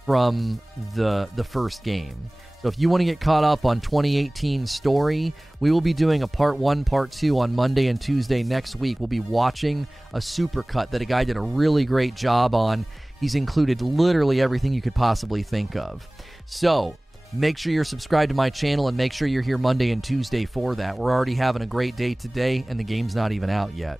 from the the first game. So if you want to get caught up on 2018 story, we will be doing a part one, part two on Monday and Tuesday next week. We'll be watching a supercut that a guy did a really great job on. He's included literally everything you could possibly think of. So Make sure you're subscribed to my channel and make sure you're here Monday and Tuesday for that. We're already having a great day today, and the game's not even out yet.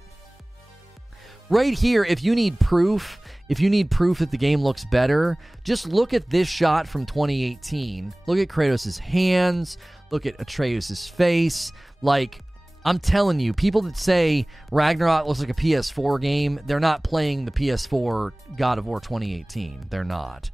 Right here, if you need proof, if you need proof that the game looks better, just look at this shot from 2018. Look at Kratos' hands, look at Atreus' face. Like, I'm telling you, people that say Ragnarok looks like a PS4 game, they're not playing the PS4 God of War 2018. They're not.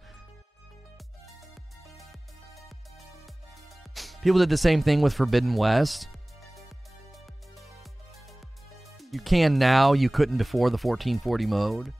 People did the same thing with Forbidden West. You can now, you couldn't before the 1440 mode.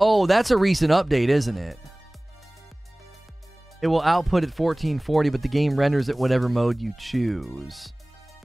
Oh, that's a recent update, isn't it? It will output at 1440, but the game renders at whatever mode you choose.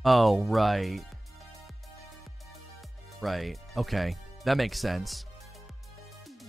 Oh, right. Right. Okay. That makes sense.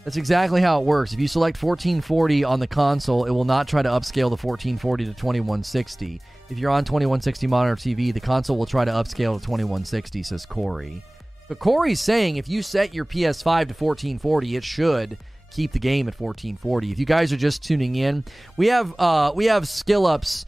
That's exactly how it works. If you select 1440 on the console, it will not try to upscale the 1440 to 2160. If you're on 2160 monitor TV, the console will try to upscale to 2160, says Corey. But Corey's saying if you set your PS5 to 1440, it should keep the game at 1440. If you guys are just tuning in, we have uh, we have skill ups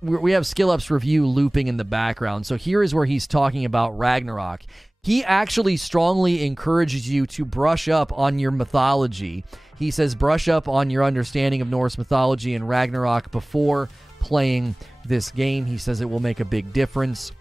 we have skill ups review looping in the background. So here is where he's talking about Ragnarok he actually strongly encourages you to brush up on your mythology. He says brush up on your understanding of Norse mythology and Ragnarok before playing this game. He says it will make a big difference.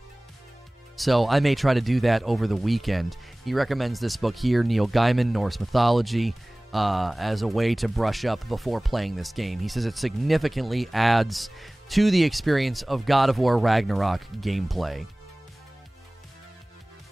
So I may try to do that over the weekend. He recommends this book here, Neil Gaiman, Norse Mythology, uh, as a way to brush up before playing this game. He says it significantly adds to the experience of God of War Ragnarok gameplay.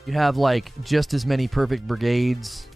You have like just as many perfect brigades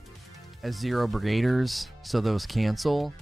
as zero brigaders, so those cancel.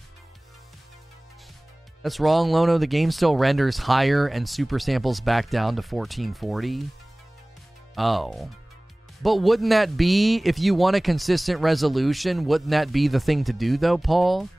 That's wrong, Lono. The game still renders higher and super samples back down to 1440. Oh. But wouldn't that be, if you want a consistent resolution, wouldn't that be the thing to do, though, Paul?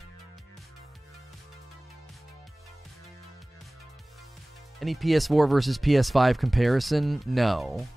Any PS4 versus PS5 comparison? No.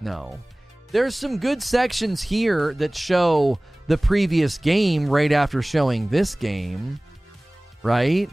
No. There's some good sections here that show the previous game right after showing this game, right?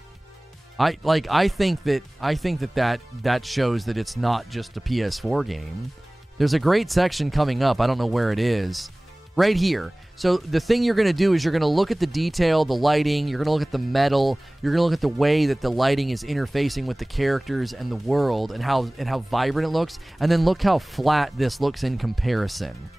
I like I think that I think that that that shows that it's not just a PS4 game. There's a great section coming up. I don't know where it is. Right here. So the thing you're going to do is you're going to look at the detail, the lighting, you're going to look at the metal, you're going to look at the way that the lighting is interfacing with the characters and the world and how and how vibrant it looks, and then look how flat this looks in comparison.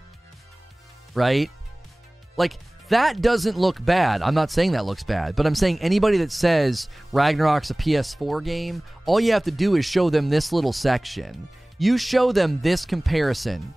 Right? Like that doesn't look bad. I'm not saying that looks bad, but I'm saying anybody that says Ragnarok's a PS4 game, all you have to do is show them this little section. You show them this comparison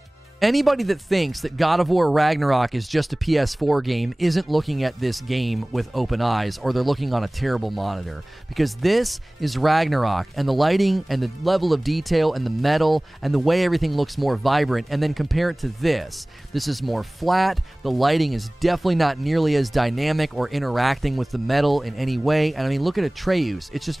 Anybody that thinks that God of War Ragnarok is just a PS4 game isn't looking at this game with open eyes or they're looking on a terrible monitor. Because this is Ragnarok and the lighting and the level of detail and the metal and the way everything looks more vibrant, and then compare it to this. This is more flat. The lighting is definitely not nearly as dynamic or interacting with the metal in any way. And I mean, look at Atreus. It's just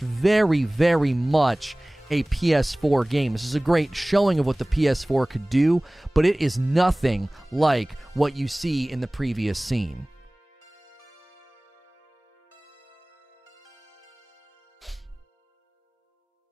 very, very much a PS4 game. This is a great showing of what the PS4 could do, but it is nothing like what you see in the previous scene.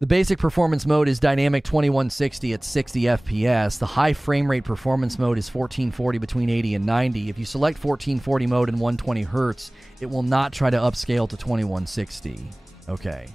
The basic performance mode is dynamic 2160 at 60 FPS. The high frame rate performance mode is 1440 between 80 and 90. If you select 1440 mode and 120 Hz, it will not try to upscale to 2160. Okay.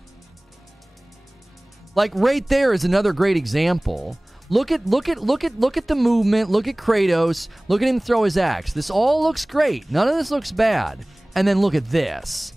Like right there is another great example. Look at look at look at look at the movement. Look at Kratos. Look at him throw his axe. This all looks great. None of this looks bad. And then look at this.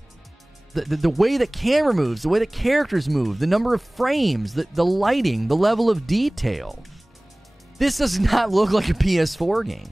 The, the, the way the camera moves, the way the characters move, the number of frames, the, the lighting, the level of detail. This does not look like a PS4 game.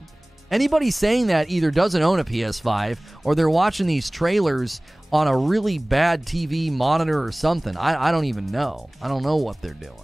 Anybody saying that either doesn't own a PS5 or they're watching these trailers on a really bad TV monitor or something. I, I don't even know. I don't know what they're doing.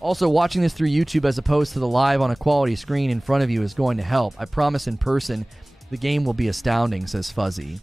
Also, watching this through YouTube as opposed to the live on a quality screen in front of you is going to help. I promise in person, the game will be astounding, says Fuzzy.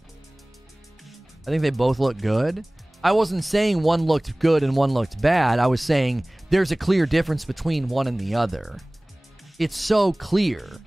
I think they both look good. I wasn't saying one looked good and one looked bad. I was saying there's a clear difference between one and the other. It's so clear.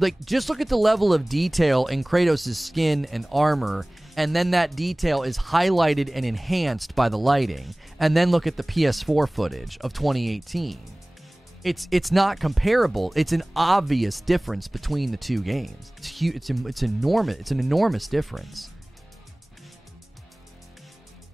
Like, just look at the level of detail in Kratos' skin and armor, and then that detail is highlighted and enhanced by the lighting. And then look at the PS4 footage of 2018. It's it's not comparable. It's an obvious difference between the two games. It's huge. It's it's enormous. It's an enormous difference.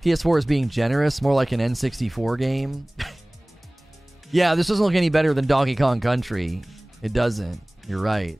PS4 is being generous, more like an N64 game. yeah, this doesn't look any better than Donkey Kong Country. It doesn't. You're right.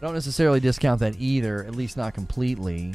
I don't necessarily discount that either, at least not completely.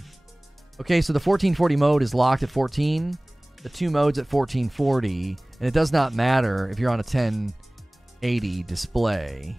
Okay, so the 1440 mode is locked at 14, the two modes at 1440, and it does not matter if you're on a 1080 display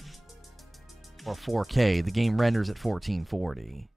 or 4K. The game renders at 1440.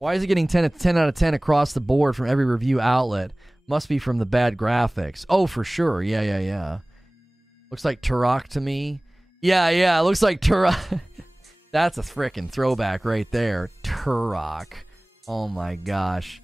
Why is it getting 10, 10 out of 10 across the board from every review outlet? Must be from the bad graphics. Oh, for sure. Yeah, yeah, yeah. Looks like Turok to me. Yeah, yeah. Looks like Turok. That's a freaking throwback right there. Turok. Oh my gosh.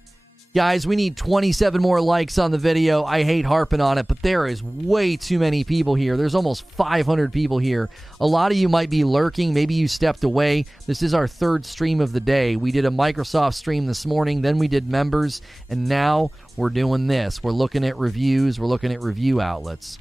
Guys, we need 27 more likes on the video. I hate harping on it, but there is way too many people here. There's almost 500 people here. A lot of you might be lurking. Maybe you stepped away. This is our third stream of the day. We did a Microsoft stream this morning, then we did members, and now we're doing this. We're looking at reviews, we're looking at review outlets.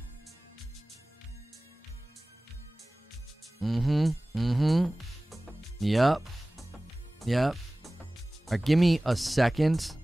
Mm hmm. Mm hmm. Yep. Yep. right, give me a second.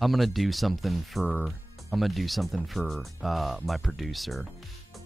I'm gonna do something for. I'm gonna do something for uh, my producer.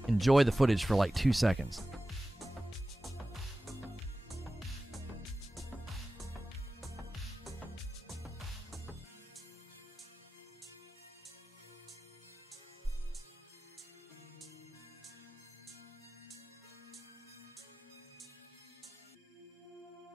Enjoy the footage for like two seconds.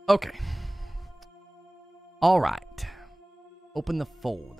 Okay. All right. Open the folder.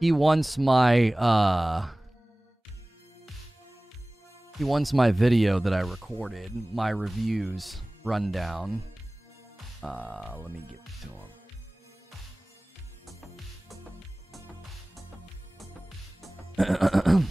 He wants my uh he wants my video that I recorded, my reviews rundown. Uh let me get to him.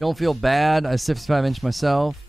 Don't feel bad. I 65 inch myself.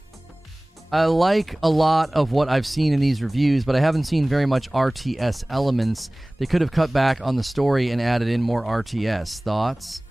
I like a lot of what I've seen in these reviews, but I haven't seen very much RTS elements. They could have cut back on the story and added in more RTS. Thoughts?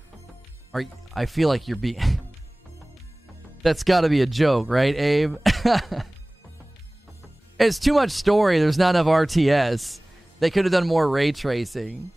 Are I feel like you're being That's got to be a joke, right, Abe? it's too much story. There's not enough RTS. They could have done more ray tracing.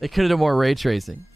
They could have done more ray tracing.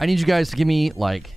I need you guys to give me like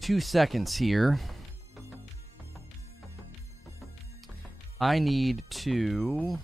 two seconds here. I need to.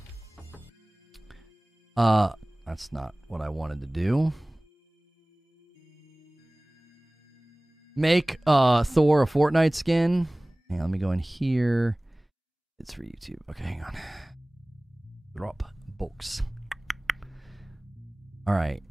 Uh, that's not what I wanted to do. Make uh Thor a Fortnite skin. Hang on, let me go in here. It's for YouTube. Okay, hang on. Drop books. All right.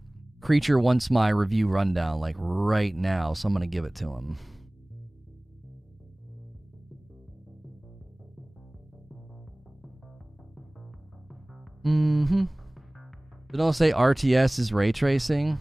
Creature wants my review rundown like right now, so I'm going to give it to him. Mm-hmm. They don't say RTS is ray tracing.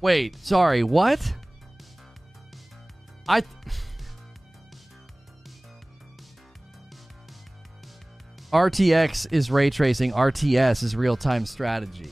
Wait, sorry, what? I RTX is ray tracing, RTS is real time strategy.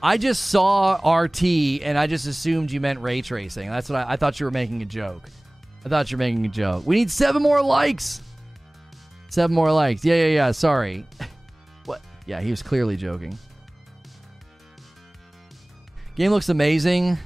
I just saw RT and I just assumed you meant ray tracing. That's what I, I thought you were making a joke. I thought you were making a joke. We need seven more likes. Seven more likes. Yeah, yeah, yeah. Sorry. what? Yeah, he was clearly joking. Game looks amazing,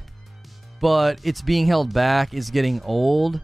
but it's being held back. It's getting old.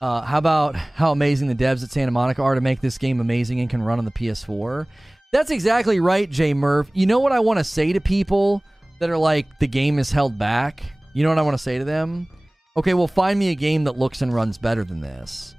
Uh, how about how amazing the devs at Santa Monica are to make this game amazing and can run on the PS4? That's exactly right, Jay Merv. You know what I want to say to people that are like, the game is held back? You know what I want to say to them? Okay, well, find me a game that looks and runs better than this.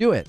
Do it.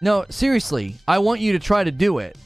No, seriously, I want you to try to do it.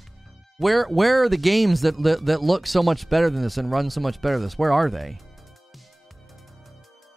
Where where are the games that that, that look so much better than this and run so much better than this? Where are they?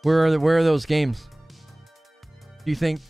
Where are the, where are those games? Do you think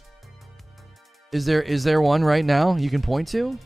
is there is there one right now you can point to?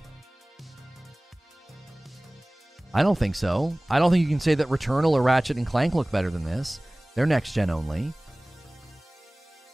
I don't think so. I don't think you can say that Returnal or Ratchet and Clank look better than this. They're next gen only.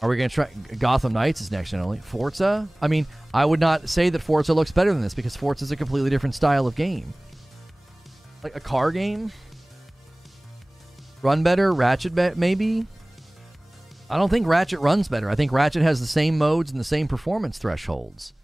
Are we going to try Gotham Knights is next gen only? Forza? I mean, I would not say that Forza looks better than this because Forza is a completely different style of game. Like a car game? Run better, Ratchet be- maybe? I don't think Ratchet runs better. I think Ratchet has the same modes and the same performance thresholds.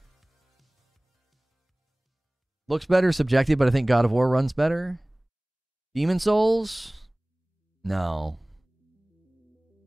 Looks better, subjective, but I think God of War runs better. Demon Souls? No.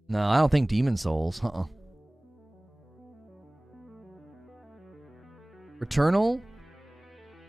No, I don't think Demon Souls. Uh-uh. Returnal?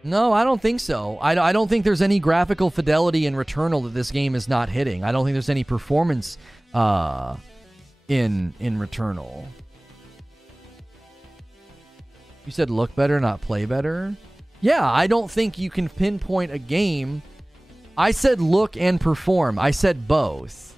No, I don't think so. I, I don't think there's any graphical fidelity in Returnal that this game is not hitting. I don't think there's any performance uh, in in Returnal. You said look better, not play better. Yeah, I don't think you can pinpoint a game. I said look and perform. I said both.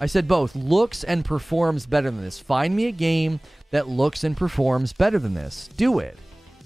I said both. Looks and performs better than this. Find me a game that looks and performs better than this. Do it.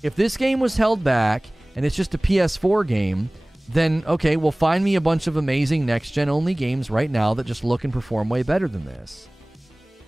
If this game was held back and it's just a PS4 game, then okay, well, find me a bunch of amazing next gen only games right now that just look and perform way better than this.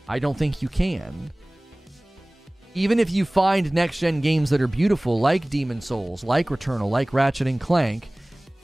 I don't think you can. Even if you find next gen games that are beautiful, like Demon Souls, like Returnal, like Ratchet and Clank,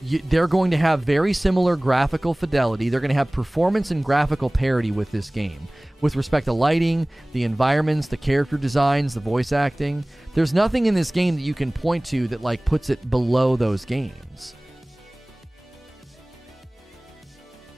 you, they're going to have very similar graphical fidelity. They're going to have performance and graphical parity with this game. With respect to lighting, the environments, the character designs, the voice acting, there's nothing in this game that you can point to that like puts it below those games.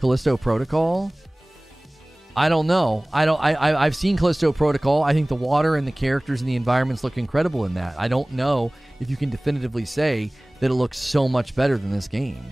Callisto Protocol? I don't know. I don't. I, I I've seen Callisto Protocol. I think the water and the characters and the environments look incredible in that. I don't know if you can definitively say that it looks so much better than this game.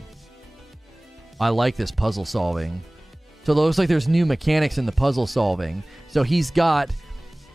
I like this puzzle solving. So it looks like there's new mechanics in the puzzle solving. So he's got.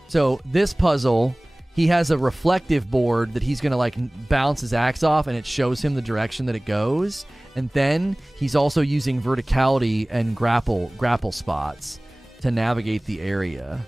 So this puzzle, he has a reflective board that he's gonna like bounce his axe off, and it shows him the direction that it goes. And then he's also using verticality and grapple grapple spots to navigate the area.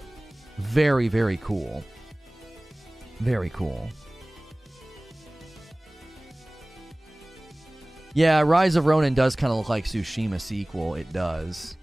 Very, very cool. Very cool. Yeah, Rise of Ronin does kind of look like Tsushima sequel. It does.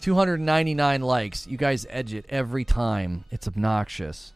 299 likes. You guys edge it every time. It's obnoxious.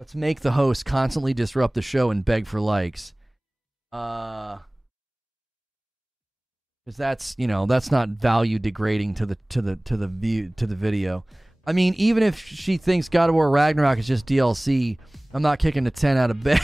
Let's make the host constantly disrupt the show and beg for likes. Uh because that's you know that's not value degrading to the to the to the view to the video. I mean, even if she thinks God of War Ragnarok is just DLC, I'm not kicking the ten out of bed.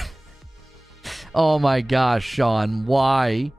oh my gosh, Sean, why?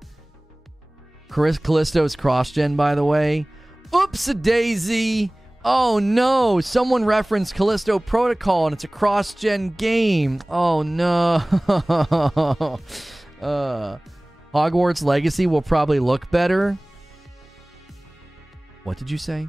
Chris Callisto's cross gen, by the way. Oops, a daisy. Oh no, someone referenced Callisto Protocol and it's a cross gen game. Oh no. uh Hogwarts Legacy will probably look better. What did you say?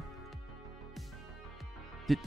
Did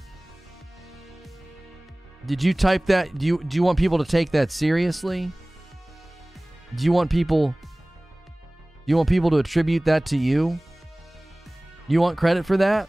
Did you type that? Do you do you want people to take that seriously? Do you want people Do you want people to attribute that to you? You want credit for that?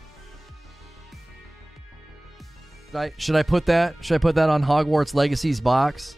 Should I, should I put that? Should I put that on Hogwarts Legacy's box?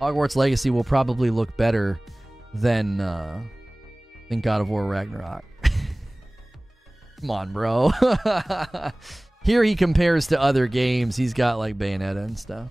Hogwarts Legacy will probably look better than uh, than God of War Ragnarok. Come on, bro. Here he compares to other games. He's got like Bayonetta and stuff.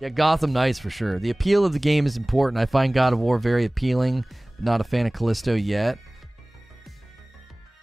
Yeah, Gotham Knights for sure. The appeal of the game is important. I find God of War very appealing, but not a fan of Callisto yet.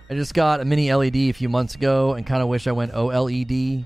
I just got a mini LED a few months ago and kind of wish I went OLED.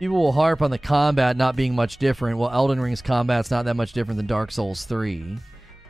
People will harp on the combat not being much different. Well, Elden Ring's combat's not that much different than Dark Souls 3.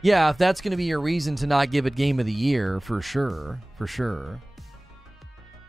Yeah, if that's going to be your reason to not give it game of the year, for sure, for sure.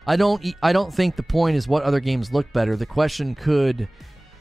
I don't I don't think the point is what other games look better. The question could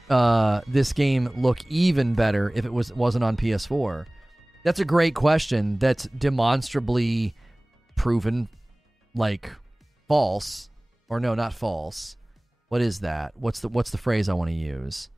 uh, this game look even better if it was wasn't on PS4? That's a great question. That's demonstrably proven like false or no, not false. What is that? What's the what's the phrase I want to use?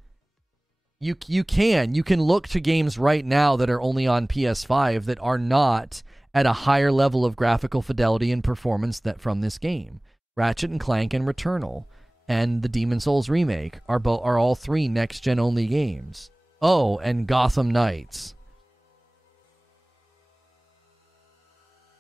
You you can you can look to games right now that are only on PS5 that are not at a higher level of graphical fidelity and performance that from this game. Ratchet and Clank and Returnal and the Demon Souls remake are bo- are all three next gen only games. Oh, and Gotham Knights.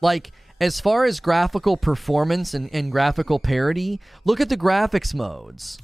Like as far as graphical performance and, and graphical parity, look at the graphics modes.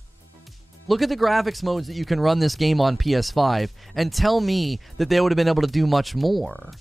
Look at the graphics modes that you can run this game on PS5 and tell me that they would have been able to do much more.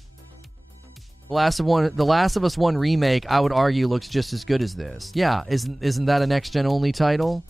The Last of One, The Last of Us One remake, I would argue looks just as good as this. Yeah, isn't isn't that a next gen only title?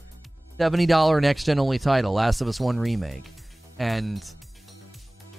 Seventy dollar next gen only title, Last of Us One remake, and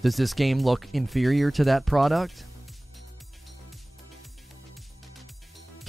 does this game look inferior to that product?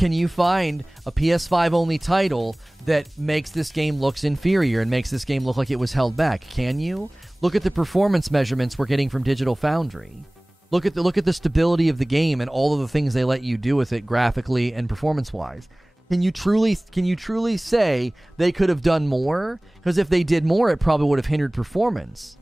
Can you find a PS5 only title that makes this game looks inferior and makes this game look like it was held back? Can you? Look at the performance measurements we're getting from Digital Foundry. Look at the look at the stability of the game and all of the things they let you do with it graphically and performance-wise. Can you truly can you truly say they could have done more? Because if they did more, it probably would have hindered performance.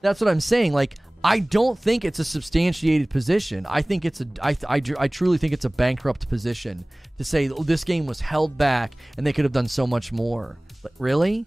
That's what I'm saying. Like I don't think it's a substantiated position. I think it's a. I, I, I truly think it's a bankrupt position to say oh, this game was held back and they could have done so much more. But really?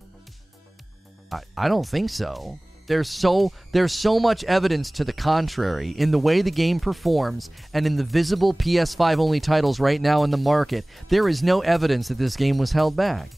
I, I don't think so. There's so there's so much evidence to the contrary in the way the game performs and in the visible PS5 only titles right now in the market. There is no evidence that this game was held back.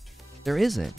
There isn't.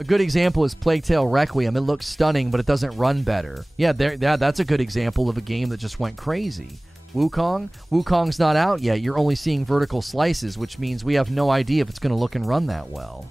A good example is Plague Tale Requiem. It looks stunning, but it doesn't run better. Yeah, there, yeah, that's a good example of a game that just went crazy. Wukong? Wukong's not out yet. You're only seeing vertical slices, which means we have no idea if it's going to look and run that well.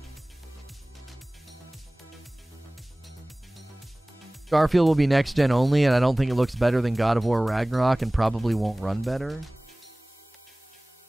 Starfield will be next gen only, and I don't think it looks better than God of War Ragnarok and probably won't run better.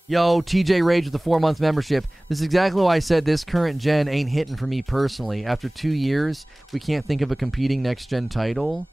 Yo, TJ Rage with the four month membership. This is exactly why I said this current gen ain't hitting for me personally. After two years, we can't think of a competing next gen title.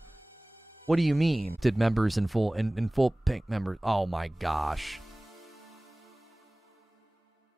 What do you mean? Did members in full in, in full pink members? Oh my gosh.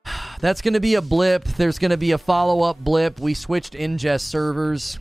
That's to be a blip. There's to be a follow up blip. We switched ingest servers.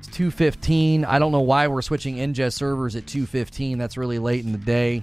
It's 215. I don't know why we're switching ingest servers at 215. That's really late in the day.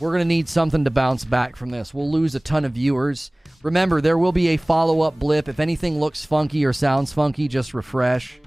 We're going to need something to bounce back from this. We'll lose a ton of viewers. Remember, there will be a follow up blip. If anything looks funky or sounds funky, just refresh.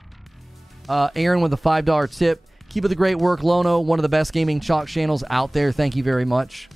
Uh, Aaron with a $5 tip. Keep up the great work, Lono. One of the best gaming chalk channels out there. Thank you very much.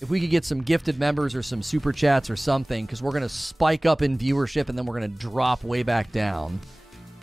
If we could get some gifted members or some super chats or something, because we're going to spike up in viewership and then we're going to drop way back down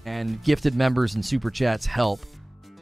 and gifted members and super chats help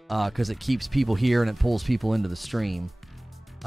because uh, it keeps people here and it pulls people into the stream.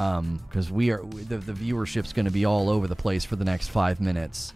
Because um, we are the, the viewership's going to be all over the place for the next five minutes.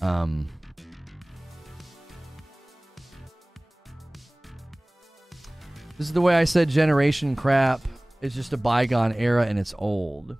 Um, this is the way I said generation crap. It's just a bygone era and it's old.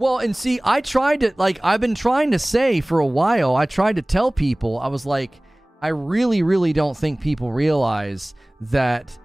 Well, and see, I tried to, like, I've been trying to say for a while, I tried to tell people, I was like, I really, really don't think people realize that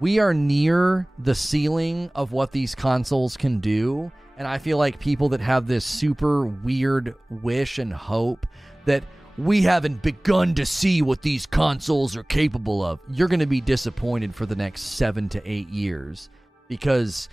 we are near the ceiling of what these consoles can do. And I feel like people that have this super weird wish and hope that we haven't begun to see what these consoles are capable of, you're going to be disappointed for the next seven to eight years because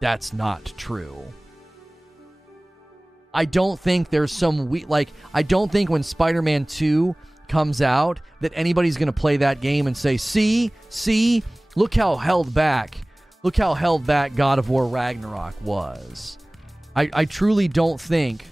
that's not true. I don't think there's some we like I don't think when Spider-Man 2 comes out that anybody's going to play that game and say, "See? See? Look how held back. Look how held back God of War Ragnarok was." I I truly don't think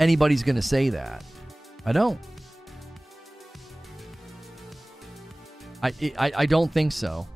anybody's going to say that. I don't. I, I I don't think so.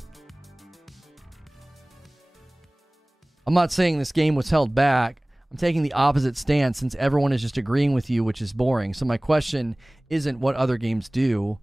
I'm not saying this game was held back. I'm taking the opposite stance since everyone is just agreeing with you, which is boring. So my question isn't what other games do.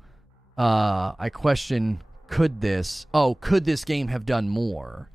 Uh, I question could this, oh, could this game have done more?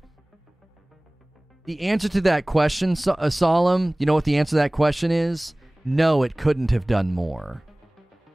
The answer to that question, uh, Solemn, you know what the answer to that question is? No, it couldn't have done more.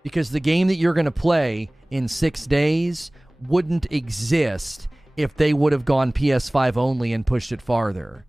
Because the game that you're going to play in six days wouldn't exist if they would have gone PS5 only and pushed it farther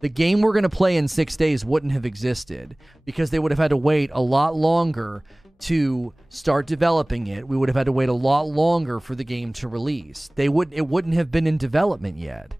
the game we're going to play in six days wouldn't have existed because they would have had to wait a lot longer to start developing it. We would have had to wait a lot longer for the game to release. They would it wouldn't have been in development yet.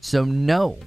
So no.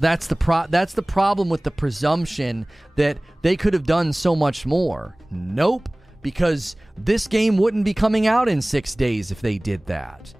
That's the pro- that's the problem with the presumption that they could have done so much more. Nope, because this game wouldn't be coming out in 6 days if they did that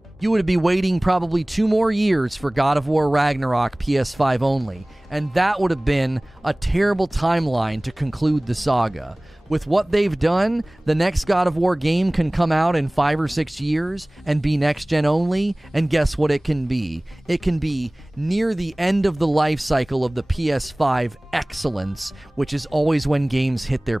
you would be waiting probably two more years for God of War Ragnarok PS5 only, and that would have been a terrible timeline to conclude the saga. With what they've done, the next God of War game can come out in five or six years and be next gen only, and guess what it can be? It can be near the end of the life cycle of the PS5 excellence, which is always when games hit their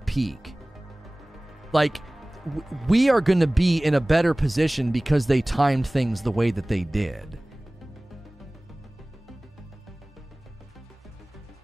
peak. Like, we are going to be in a better position because they timed things the way that they did.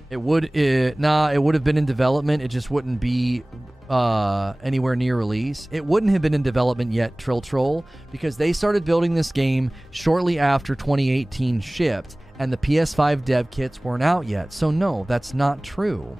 It would, it, nah, it would have been in development. It just wouldn't be uh, anywhere near release. It wouldn't have been in development yet, Trill Troll, because they started building this game shortly after 2018 shipped, and the PS5 dev kits weren't out yet. So, no, that's not true.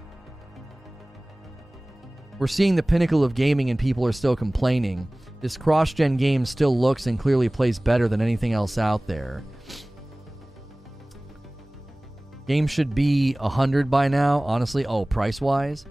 We're seeing the pinnacle of gaming and people are still complaining. This cross gen game still looks and clearly plays better than anything else out there. Game should be 100 by now, honestly. Oh, price wise.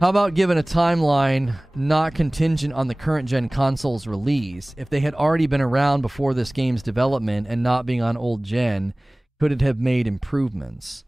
How about given a timeline not contingent on the current gen console's release? If they had already been around before this game's development and not being on old gen, could it have made improvements?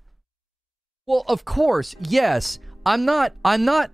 Well, of course, yes. I'm not I'm not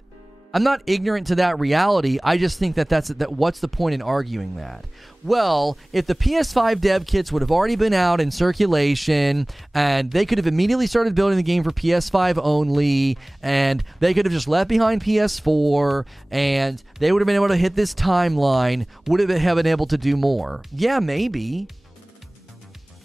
I'm not ignorant to that reality. I just think that that's that. What's the point in arguing that? Well, if the PS5 dev kits would have already been out in circulation, and they could have immediately started building the game for PS5 only, and they could have just left behind PS4, and they would have been able to hit this timeline, would it have been able to do more? Yeah, maybe.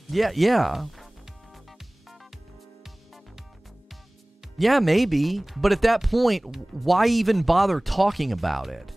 Yeah, yeah. Yeah, maybe. But at that point, why even bother talking about it?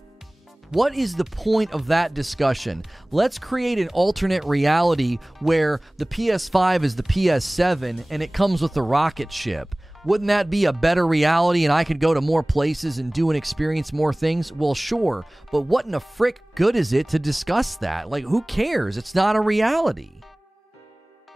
What is the point of that discussion? Let's create an alternate reality where the PS5 is the PS7 and it comes with the rocket ship. Wouldn't that be a better reality and I could go to more places and do and experience more things? Well, sure. But what in the frick good is it to discuss that? Like, who cares? It's not a reality.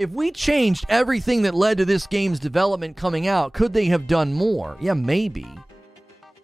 If we changed everything that led to this game's development coming out, could they have done more? Yeah, maybe.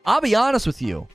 I'll be honest with you.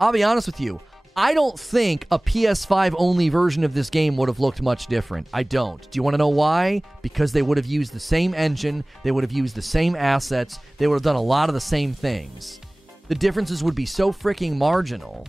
I'll be honest with you. I don't think a PS5 only version of this game would have looked much different. I don't. Do you want to know why? Because they would have used the same engine, they would have used the same assets, they would have done a lot of the same things. The differences would be so freaking marginal.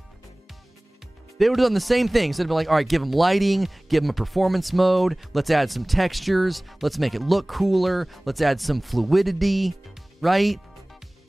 They would have done the same things. They'd be like, all right, give them lighting, give them a performance mode, let's add some textures, let's make it look cooler, let's add some fluidity, right?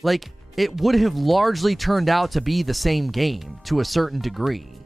Like, it would have largely turned out to be the same game to a certain degree.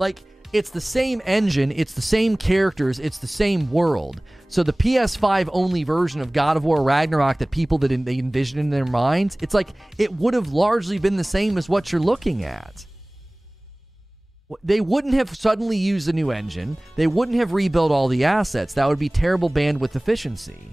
Like, it's the same engine, it's the same characters, it's the same world. So the PS5 only version of God of War Ragnarok that people that they envision in their minds, it's like it would have largely been the same as what you're looking at. They wouldn't have suddenly used a new engine. They wouldn't have rebuilt all the assets. That would be terrible bandwidth efficiency.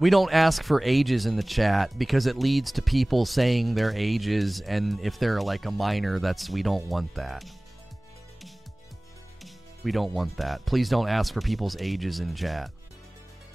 We don't ask for ages in the chat because it leads to people saying their ages, and if they're like a minor, that's we don't want that. We don't want that. Please don't ask for people's ages in chat.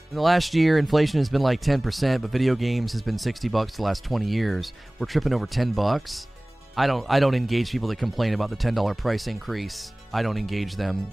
In the last year, inflation has been like 10%, but video games has been 60 bucks the last 20 years. We're tripping over 10 bucks. I don't I don't engage people that complain about the $10 price increase. I don't engage them.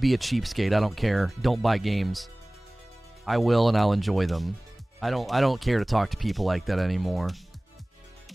Be a cheapskate. I don't care. Don't buy games. I will and I'll enjoy them. I don't I don't care to talk to people like that anymore.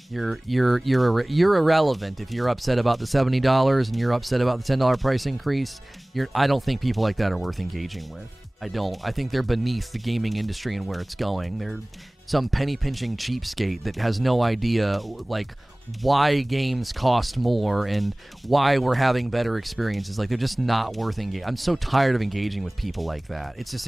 You're you're you're you're irrelevant if you're upset about the seventy dollars and you're upset about the ten dollar price increase. You're I don't think people like that are worth engaging with. I don't. I think they're beneath the gaming industry and where it's going. They're some penny pinching cheapskate that has no idea like why games cost more and why we're having better experiences. Like they're just not worth engaging. I'm so tired of engaging with people like that. It's just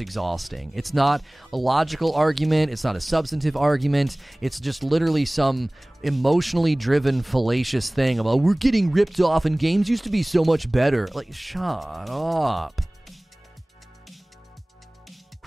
exhausting. It's not a logical argument. It's not a substantive argument. It's just literally some emotionally driven, fallacious thing about oh, we're getting ripped off and games used to be so much better. Like shut up.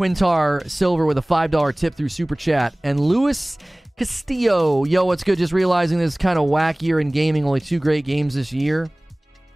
Quintar Silver with a $5 tip through Super Chat. And Luis Castillo. Yo, what's good? Just realizing this is kind of whack year in gaming. Only two great games this year.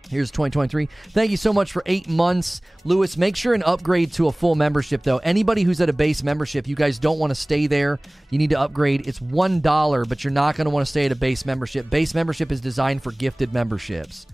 Here's 2023. Thank you so much for eight months. Lewis, make sure and upgrade to a full membership, though. Anybody who's at a base membership, you guys don't want to stay there. You need to upgrade. It's $1, but you're not going to want to stay at a base membership. Base membership is designed for gifted memberships.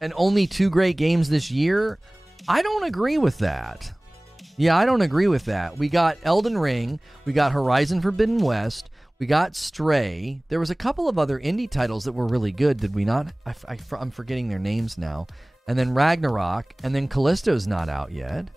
And only two great games this year? I don't agree with that. Yeah, I don't agree with that. We got Elden Ring, we got Horizon Forbidden West, we got Stray. There was a couple of other indie titles that were really good, did we not? I, I, I'm forgetting their names now. And then Ragnarok, and then Callisto's not out yet.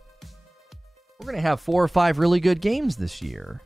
We're to have four or five really good games this year.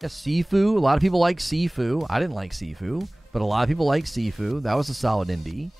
Yeah, Sifu. A lot of people like Sifu. I didn't like Sifu, but a lot of people like Sifu. That was a solid indie.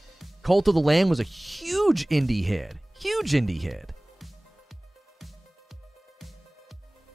Cult of the Lamb was a huge indie hit. Huge indie hit.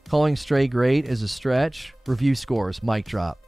Calling Stray great is a stretch. Review scores, mic drop.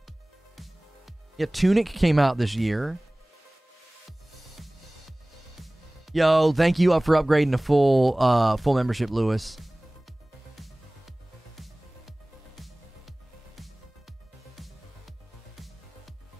Yeah, Tunic came out this year. Yo, thank you up for upgrading to full uh, full membership, Lewis.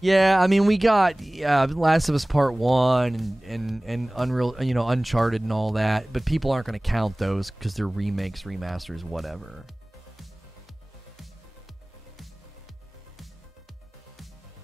Yeah, I mean we got yeah, Last of Us Part One and and, and Unreal, you know, Uncharted and all that, but people aren't going to count those because they're remakes, remasters, whatever.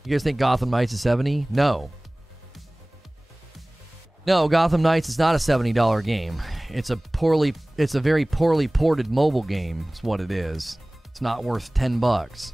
You guys think Gotham Knights is seventy? No. No, Gotham Knights is not a seventy dollar game. It's a poorly, it's a very poorly ported mobile game. It's what it is. It's not worth ten bucks.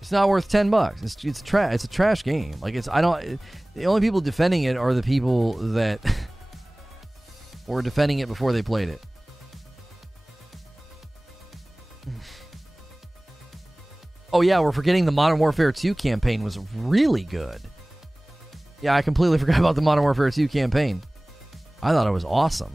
It's not worth ten bucks. It's it's trash. It's a trash game. Like it's I don't. It, the only people defending it are the people that were defending it before they played it. oh yeah, we're forgetting the Modern Warfare 2 campaign was really good. Yeah, I completely forgot about the Modern Warfare 2 campaign. I thought it was awesome.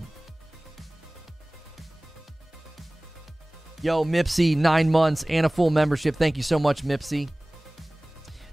Yo, Mipsy, nine months and a full membership. Thank you so much, Mipsy.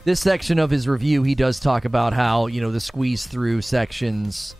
This section of his review, he does talk about how, you know, the squeeze through sections,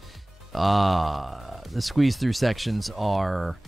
uh, the squeeze through sections are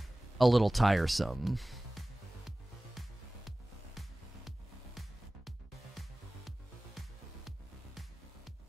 a little tiresome.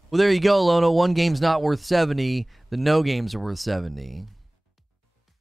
Well, there you go, Lono. One game's not worth 70, the no games are worth 70.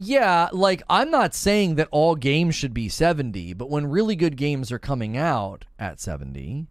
Yeah, like I'm not saying that all games should be 70, but when really good games are coming out at 70,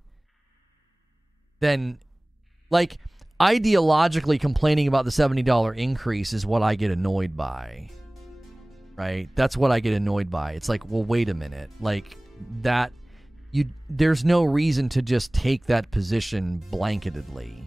then like ideologically complaining about the $70 increase is what I get annoyed by. Right? That's what I get annoyed by. It's like, well, wait a minute. Like that you there's no reason to just take that position blanketedly.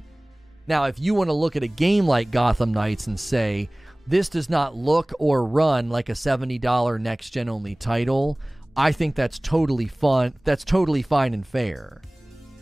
Now, if you want to look at a game like Gotham Knights and say, this does not look or run like a $70 next gen only title, I think that's totally fun. That's totally fine and fair.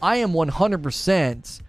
I am 100%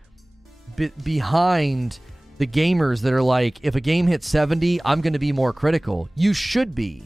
be- behind the gamers that are like, if a game hits 70, I'm going to be more critical. You should be.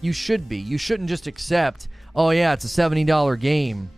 You should be. You shouldn't just accept, oh, yeah, it's a $70 game.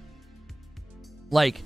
Like,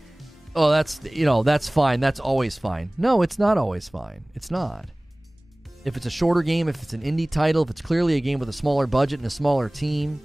oh, that's, you know, that's fine. That's always fine. No, it's not always fine. It's not. If it's a shorter game, if it's an indie title, if it's clearly a game with a smaller budget and a smaller team,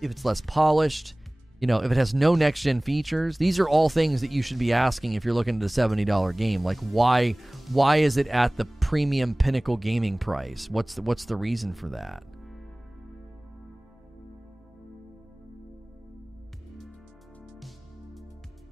if it's less polished, you know, if it has no next gen features, these are all things that you should be asking if you're looking at a seventy dollar game. Like why why is it at the premium pinnacle gaming price? What's the, what's the reason for that?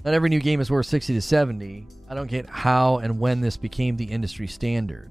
Not every new game is worth 60 to 70. I don't get how and when this became the industry standard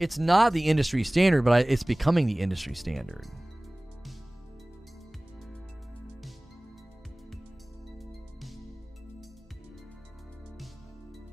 it's not the industry standard, but it's becoming the industry standard.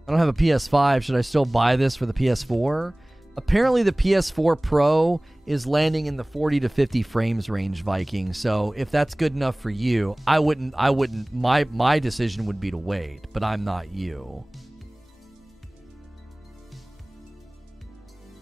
I don't have a PS5. Should I still buy this for the PS4? Apparently, the PS4 Pro is landing in the 40 to 50 frames range, Viking. So if that's good enough for you, I wouldn't. I wouldn't. My my decision would be to wait, but I'm not you.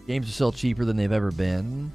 Games are still cheaper than they've ever been.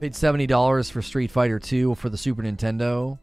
Paid $70 for Street Fighter 2 for the Super Nintendo.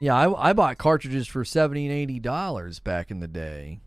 Yeah, I, I bought cartridges for 70 and $80 back in the day.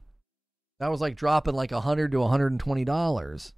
That was like dropping like 100 to $120.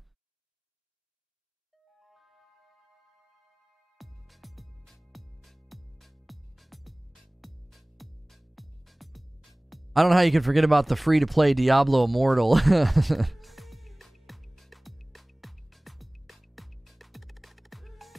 I don't know how you can forget about the free to play Diablo Immortal.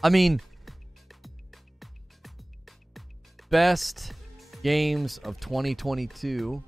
I mean, best games of 2022.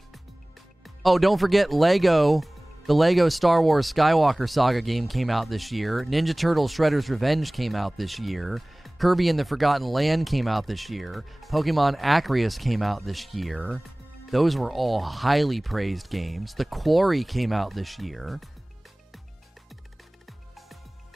Oh, don't forget Lego. The Lego Star Wars Skywalker Saga game came out this year. Ninja Turtles Shredder's Revenge came out this year. Kirby and the Forgotten Land came out this year. Pokemon Arceus came out this year. Those were all highly praised games. The Quarry came out this year.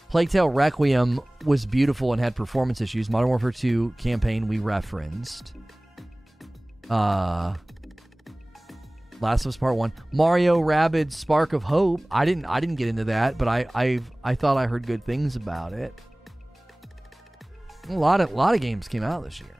Plague Tale Requiem was beautiful and had performance issues. Modern Warfare 2 campaign we referenced. Uh Last of Us Part 1. Mario Rabbids Spark of Hope. I didn't I didn't get into that, but I I I thought I heard good things about it. A lot of a lot of games came out this year.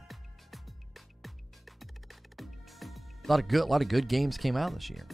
A lot of good, a lot of good games came out this year.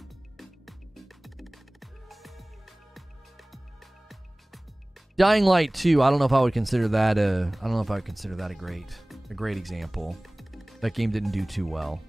Dying Light 2, I don't know if I would consider that a I don't know if I would consider that a great a great example. That game didn't do too well.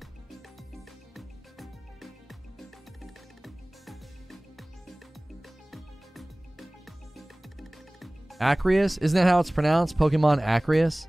Acreus? Isn't that how it's pronounced? Pokemon Acreus?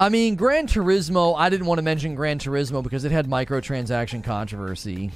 I mean, Gran Turismo, I didn't want to mention Gran Turismo because it had microtransaction controversy.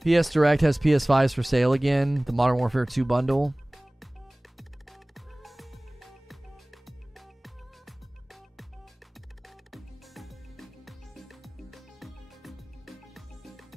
PS Direct has PS5s for sale again, the Modern Warfare 2 bundle.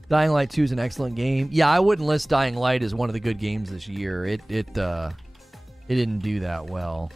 Dying Light 2 is an excellent game. Yeah, I wouldn't list Dying Light as one of the good games this year. It it uh it didn't do that well.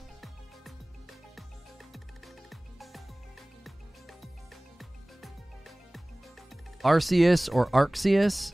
Arceus or Arceus?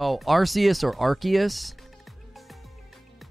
Oh, Arceus or Arceus?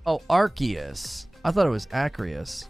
Oh, Arceus. I thought it was Acrius.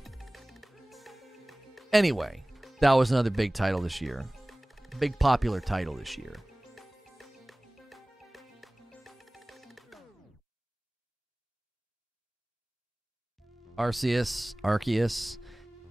Anyway, that was another big title this year. Big popular title this year. Arceus, Arceus.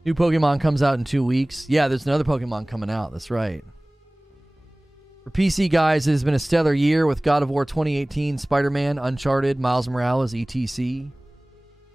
New Pokemon comes out in two weeks. Yeah, there's another Pokemon coming out. That's right. For PC guys, it has been a stellar year with God of War 2018, Spider Man, Uncharted, Miles Morales, etc.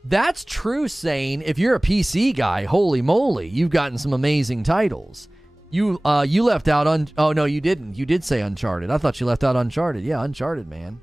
That's true, Sane. If you're a PC guy, holy moly, you've gotten some amazing titles. You uh you left out un- oh no you didn't you did say Uncharted I thought you left out Uncharted yeah Uncharted man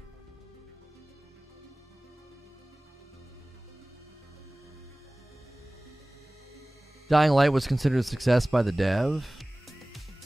Dying Light was considered a success by the dev.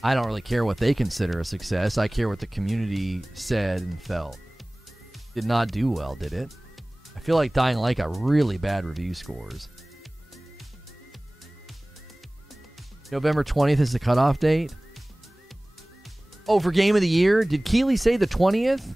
I don't really care what they consider a success. I care what the community said and felt. Did not do well, did it? I feel like Dying Light got really bad review scores. November 20th is the cutoff date. Oh, for Game of the Year? Did Keighley say the 20th?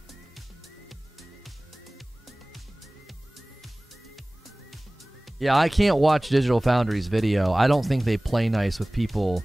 Yeah, I can't watch Digital Foundry's video. I don't think they play nice with people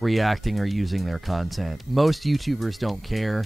reacting or using their content. Most YouTubers don't care,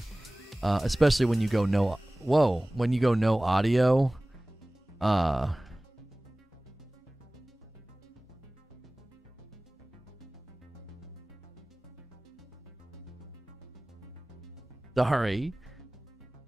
uh, especially when you go no. Whoa, when you go no audio. Uh, sorry.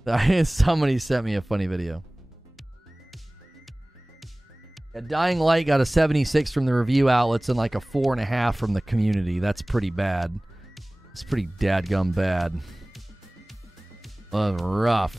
Somebody sent me a funny video. Dying Light got a 76 from the review outlets and like a four and a half from the community. That's pretty bad. It's pretty dadgum bad. Uh, rough.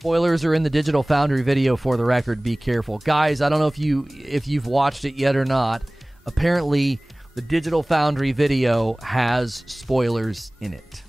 Spoilers are in the Digital Foundry video for the record. Be careful, guys. I don't know if you if you've watched it yet or not. Apparently, the Digital Foundry video has spoilers in it.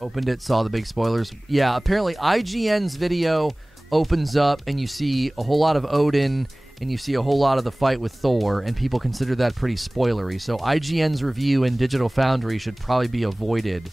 Opened it, saw the big spoilers. Yeah, apparently IGN's video opens up and you see a whole lot of Odin and you see a whole lot of the fight with Thor, and people consider that pretty spoilery. So IGN's review in Digital Foundry should probably be avoided.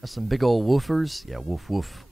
That's some big old woofers. Yeah, woof woof.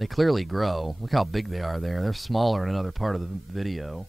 They clearly grow. Look how big they are there. They're smaller in another part of the video.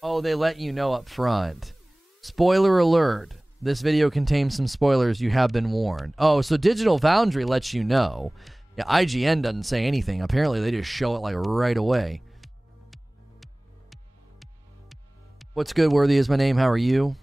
Oh, they let you know up front. Spoiler alert. This video contains some spoilers. You have been warned. Oh, so Digital Foundry lets you know. Yeah, IGN doesn't say anything. Apparently, they just show it like right away. What's good, Worthy is my name. How are you?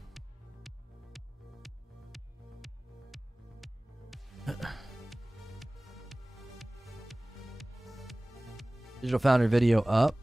Digital Foundry video up.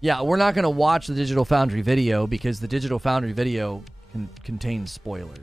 Yeah, we're not going to watch the Digital Foundry video because the Digital Foundry video con- contains spoilers.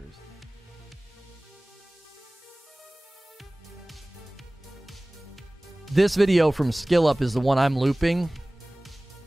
This video from SkillUp is the one I'm looping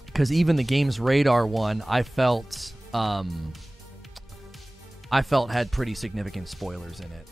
because even the GamesRadar one, I felt, um, I felt had pretty significant spoilers in it.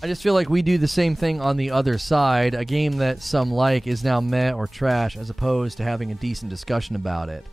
I just feel like we do the same thing on the other side. A game that some like is now meh or trash, as opposed to having a decent discussion about it.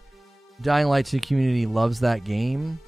Dying Light 2 community loves that game.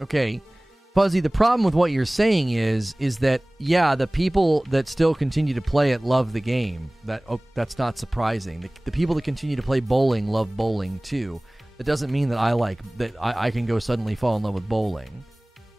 Okay, Fuzzy, the problem with what you're saying is is that yeah, the people that still continue to play it love the game. That oh, that's not surprising. The, the people that continue to play bowling love bowling too. That doesn't mean that I like that I, I can go suddenly fall in love with bowling.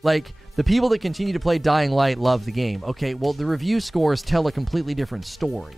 Like the people that continue to play Dying Light love the game. Okay, well the review scores tell a completely different story.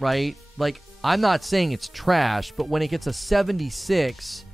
Right? Like I'm not saying it's trash, but when it gets a 76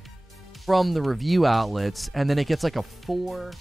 from the review outlets and then it gets like a 4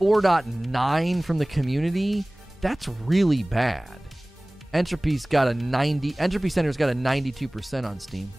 4.9 from the community, that's really bad. Entropy's got a 90 Entropy Center's got a 92% on Steam.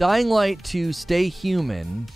Dying Light 2 Stay Human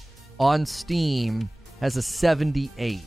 on Steam has a 78.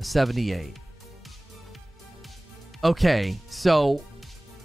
A 78. Okay, so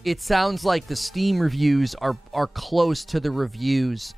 it sounds like the Steam reviews are are close to the reviews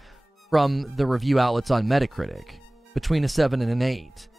from the review outlets on Metacritic, between a seven and an eight.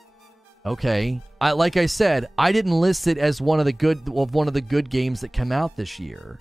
Okay, I like I said, I didn't list it as one of the good of one of the good games that come out this year.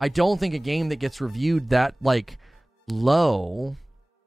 I don't think a game that gets reviewed that like low.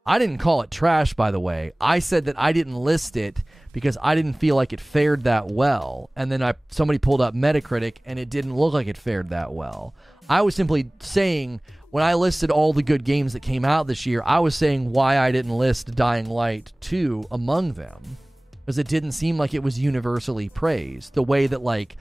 I didn't call it trash, by the way. I said that I didn't list it because I didn't feel like it fared that well. And then I somebody pulled up Metacritic and it didn't look like it fared that well. I was simply saying when I listed all the good games that came out this year, I was saying why I didn't list Dying Light 2 among them. Because it didn't seem like it was universally praised the way that like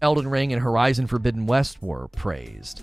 Elden Ring and Horizon Forbidden West were praised.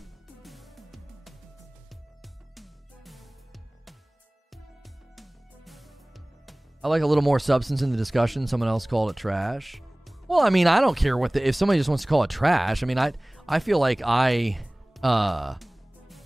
I like a little more substance in the discussion. Someone else called it trash. Well, I mean, I don't care what the if somebody just wants to call it trash. I mean, I I feel like I uh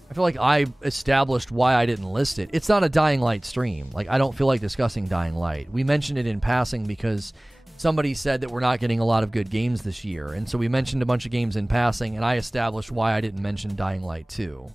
I feel like I established why I didn't list it. It's not a Dying Light stream. Like I don't feel like discussing Dying Light. We mentioned it in passing because somebody said that we're not getting a lot of good games this year. And so we mentioned a bunch of games in passing and I established why I didn't mention Dying Light 2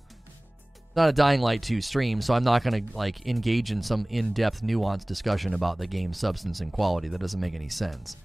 not a Dying Light 2 stream, so I'm not going to like engage in some in-depth nuanced discussion about the game's substance and quality. That doesn't make any sense.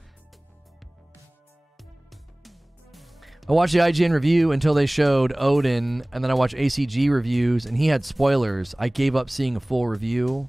I watched the IGN review until they showed Odin, and then I watched ACG reviews, and he had spoilers. I gave up seeing a full review.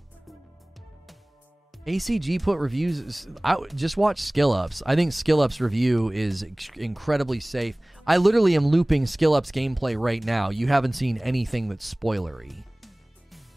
ACG put reviews. I just watch Skill Ups. I think Skill Ups review is incredibly safe. I literally am looping Skill Up's gameplay right now. You haven't seen anything that's spoilery.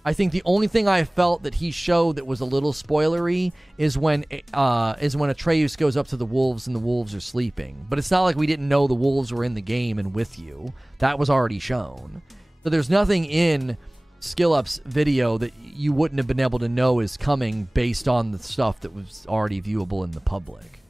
I think the only thing I felt that he showed that was a little spoilery is when uh, is when Atreus goes up to the wolves and the wolves are sleeping. But it's not like we didn't know the wolves were in the game and with you. That was already shown. So there's nothing in Skill Up's video that you wouldn't have been able to know is coming based on the stuff that was already viewable in the public.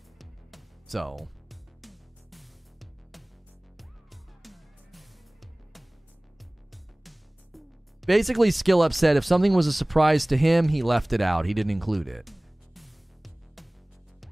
So Basically, Skill Up said if something was a surprise to him, he left it out. He didn't include it.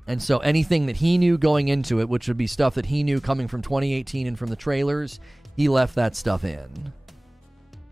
And so anything that he knew going into it, which would be stuff that he knew coming from 2018 and from the trailers, he left that stuff in.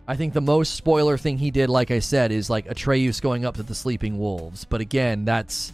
I think the most spoiler thing he did, like I said, is like Atreus going up to the sleeping wolves. But again, that's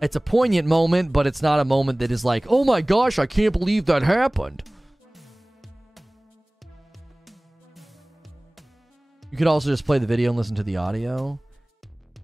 it's a poignant moment, but it's not a moment that is like, oh my gosh, I can't believe that happened. You could also just play the video and listen to the audio.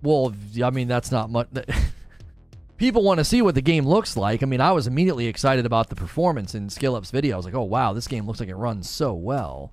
Well, I mean, that's not much. People want to see what the game looks like. I mean, I was immediately excited about the performance in Skill Up's video. I was like, oh, wow, this game looks like it runs so well.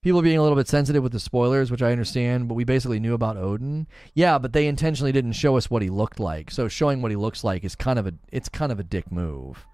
People being a little bit sensitive with the spoilers, which I understand, but we basically knew about Odin. Yeah, but they intentionally didn't show us what he looked like. So showing what he looks like is kind of a it's kind of a dick move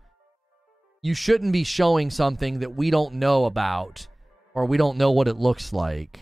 you shouldn't be showing something that we don't know about or we don't know what it looks like.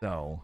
So.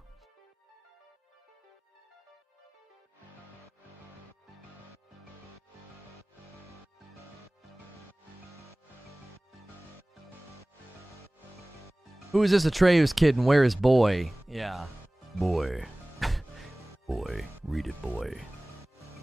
Who is this Atreus kid and where is boy? Yeah. Boy. boy. Read it, boy.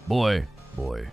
Boy. Boy.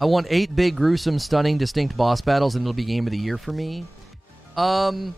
I want eight big, gruesome, stunning, distinct boss battles, and it'll be game of the year for me. Um,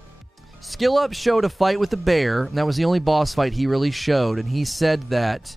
Skill Up showed a fight with the bear, and that was the only boss fight he really showed. And he said that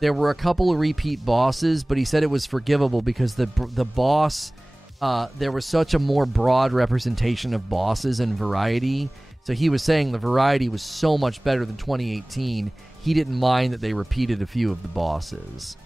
There were a couple of repeat bosses, but he said it was forgivable because the the boss uh, there was such a more broad representation of bosses and variety. So he was saying the variety was so much better than 2018. He didn't mind that they repeated a few of the bosses.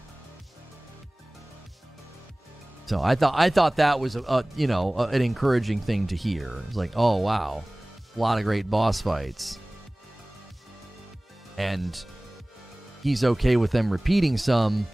So I thought I thought that was a, a you know a, an encouraging thing to hear. It's like, oh wow, a lot of great boss fights, and he's okay with them repeating some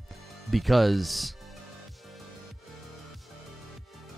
because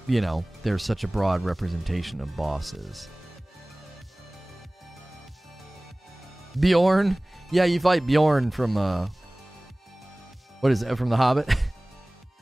you know there's such a broad representation of bosses. Bjorn, yeah, you fight Bjorn from uh, what is it from The Hobbit?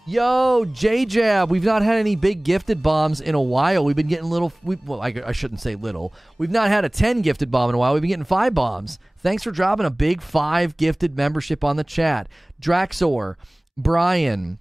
Yo, J Jab, we've not had any big gifted bombs in a while. We've been getting little, we, well, I, I, shouldn't say little. We've not had a 10 gifted bomb in a while. We've been getting five bombs. Thanks for dropping a big five gifted membership on the chat. Draxor, Brian,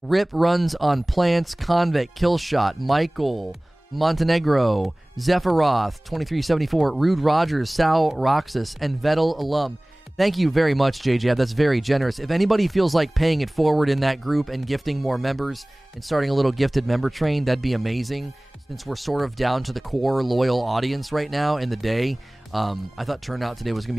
Rip runs on plants, Convict, Killshot, Michael, Montenegro, Zephyroth, 2374, Rude Rogers, Sal Roxas, and Vettel alum. Thank you very much, JJ. That's very generous. If anybody feels like paying it forward in that group and gifting more members and starting a little gifted member train, that'd be amazing. Since we're sort of down to the core loyal audience right now in the day, um, I thought turnout today was going to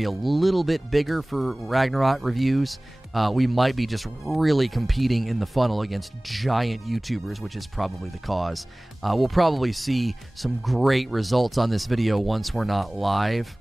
be a little bit bigger for Ragnarok reviews. Uh, we might be just really competing in the funnel against giant YouTubers, which is probably the cause. Uh, we'll probably see some great results on this video once we're not live.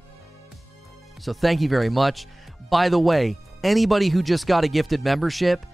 So thank you very much. By the way, anybody who just got a gifted membership,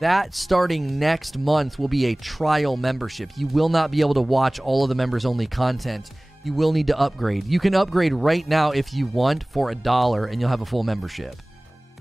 that starting next month will be a trial membership. You will not be able to watch all of the members only content. You will need to upgrade. You can upgrade right now if you want for a dollar and you'll have a full membership.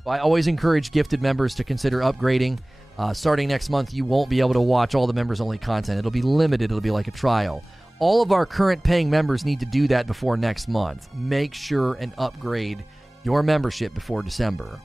I always encourage gifted members to consider upgrading. Uh, starting next month, you won't be able to watch all the members only content. It'll be limited, it'll be like a trial. All of our current paying members need to do that before next month. Make sure and upgrade your membership before December.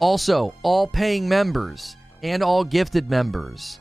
Also, all paying members and all gifted members,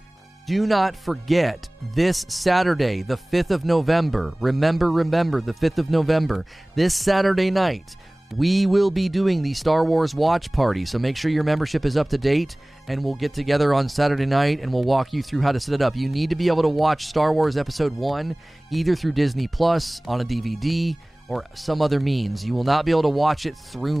do not forget this Saturday, the 5th of November. Remember, remember, the 5th of November. This Saturday night, we will be doing the Star Wars watch party. So make sure your membership is up to date and we'll get together on Saturday night and we'll walk you through how to set it up. You need to be able to watch Star Wars Episode 1 either through Disney Plus on a DVD or some other means. You will not be able to watch it through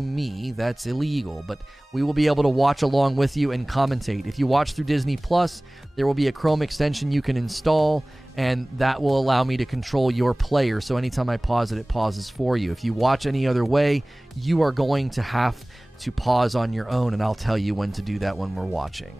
me. That's illegal, but we will be able to watch along with you and commentate. If you watch through Disney Plus, there will be a Chrome extension you can install and that will allow me to control your player. So anytime I pause it, it pauses for you. If you watch any other way, you are going to have to pause on your own, and I'll tell you when to do that when we're watching.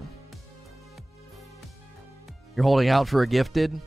You're holding out for a gifted?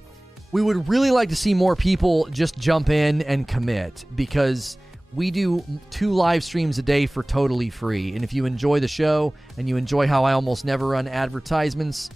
We would really like to see more people just jump in and commit because we do two live streams a day for totally free. And if you enjoy the show and you enjoy how I almost never run advertisements,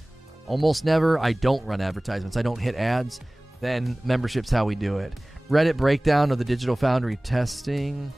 almost never, I don't run advertisements, I don't hit ads, then membership's how we do it. Reddit breakdown of the Digital Foundry testing.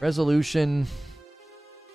Resolution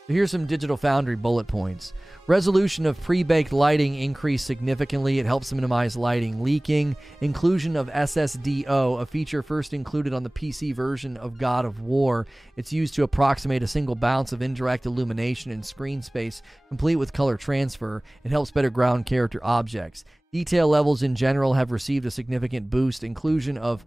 Here's some Digital Foundry bullet points. Resolution of pre baked lighting increased significantly. It helps minimize lighting leaking. Inclusion of SSDO, a feature first included on the PC version of God of War. It's used to approximate a single bounce of indirect illumination in screen space, complete with color transfer. It helps better ground character objects. Detail levels in general have received a significant boost. Inclusion of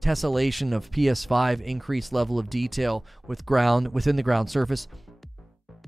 tessellation of PS5 increased level of detail with ground within the ground surface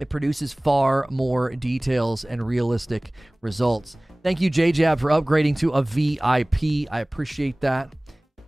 it produces far more details and realistic results. Thank you, JJab, for upgrading to a VIP. I appreciate that.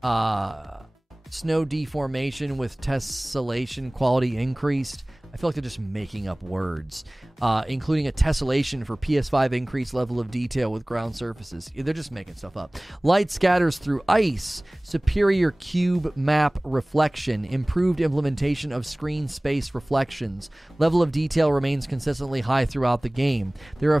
Uh, snow deformation with tessellation quality increased. I feel like they're just making up words, uh, including a tessellation for PS5 increased level of detail with ground surfaces. They're just making stuff up. Light scatters through ice, superior cube map reflection, improved implementation of screen space reflections. Level of detail remains consistently high throughout the game. There are a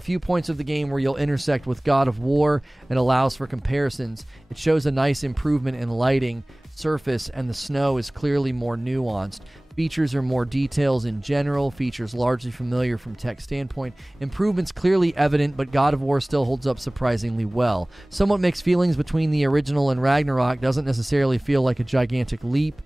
few points of the game where you'll intersect with God of War and allows for comparisons. It shows a nice improvement in lighting surface and the snow is clearly more nuanced. Features are more details in general, features largely familiar from tech standpoint. Improvements clearly evident, but God of War still holds up surprisingly well. Somewhat mixed feelings between the original and Ragnarok doesn't necessarily feel like a gigantic leap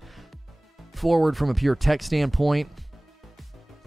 forward from a pure tech standpoint.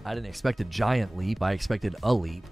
I didn't expect a giant leap. I expected a leap.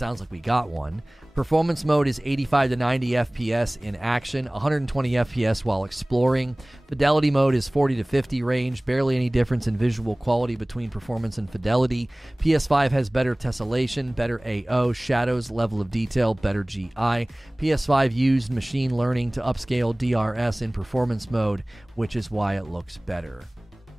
Sounds like we got one. Performance mode is 85 to 90 FPS in action, 120 FPS while exploring. Fidelity mode is 40 to 50 range, barely any difference in visual quality between performance and fidelity. PS5 has better tessellation, better AO, shadows, level of detail, better GI. PS5 used machine learning to upscale DRS in performance mode, which is why it looks better.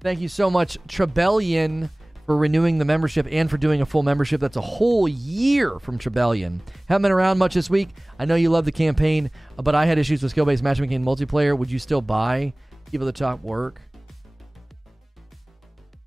Thank you so much, Trebellion for renewing the membership and for doing a full membership. That's a whole year from Trebellion. Haven't been around much this week. I know you love the campaign, but I had issues with skill based matchmaking multiplayer. Would you still buy Evil the Top Work?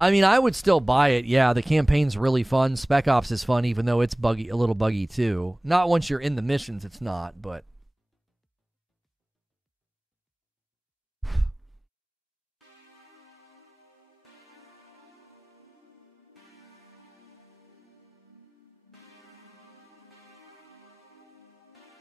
I mean, I would still buy it. Yeah, the campaign's really fun. Spec Ops is fun, even though it's buggy, a little buggy too. Not once you're in the missions, it's not, but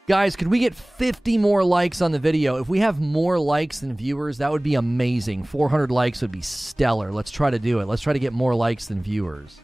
Guys, could we get 50 more likes on the video? If we have more likes than viewers, that would be amazing. 400 likes would be stellar. Let's try to do it. Let's try to get more likes than viewers.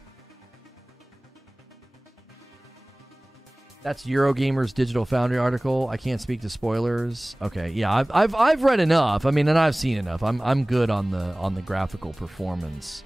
That's Eurogamer's Digital Foundry article. I can't speak to spoilers. Okay, yeah, I've, I've, I've read enough. I mean, and I've seen enough. I'm, I'm good on the on the graphical performance.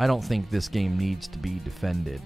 I don't think this game needs to be defended.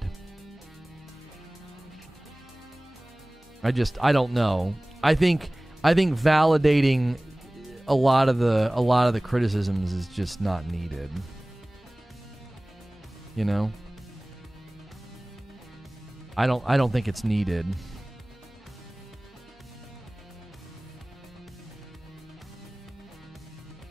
I just I don't know. I think I think validating a lot of the a lot of the criticisms is just not needed. You know? I don't I don't think it's needed.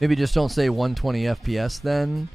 Maybe just don't say 120 FPS then.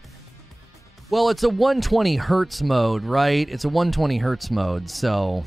Well, it's a 120 hertz mode, right? It's a 120 hertz mode, so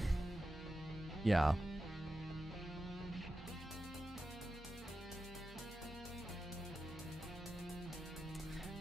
yeah.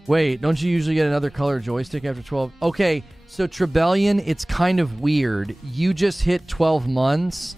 Wait, don't you usually get another color joystick after 12? Okay, so Trebellion, it's kind of weird. You just hit 12 months,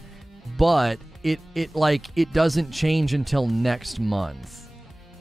but it it like it doesn't change until next month.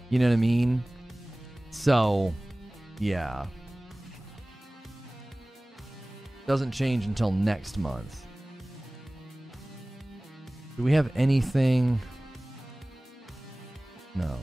You know what I mean? So, yeah. Doesn't change until next month. Do we have anything? No.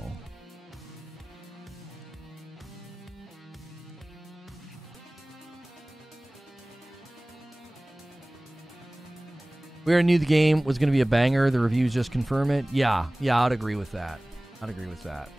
We already knew the game was going to be a banger. The reviews just confirm it. Yeah, yeah, I'd agree with that. I'd agree with that.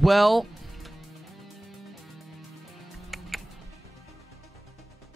Well,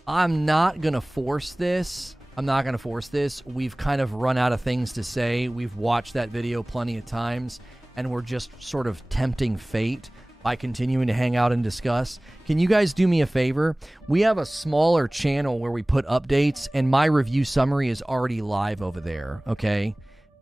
I'm not going to force this. I'm not going to force this. We've kind of run out of things to say. We've watched that video plenty of times, and we're just sort of tempting fate by continuing to hang out and discuss. Can you guys do me a favor? We have a smaller channel where we put updates, and my review summary is already live over there, okay?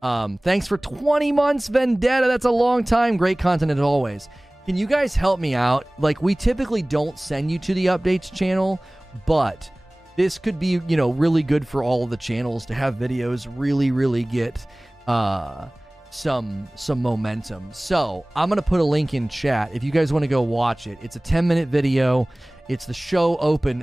Um, thanks for 20 months, Vendetta. That's a long time. Great content as always. Can you guys help me out? Like, we typically don't send you to the updates channel, but this could be, you know, really good for all of the channels to have videos really, really get uh, some some momentum. So I'm gonna put a link in chat if you guys want to go watch it. It's a 10 minute video. It's the show open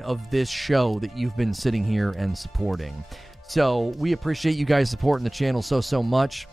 of this show that you've been sitting here and supporting. So we appreciate you guys supporting the channel so, so much.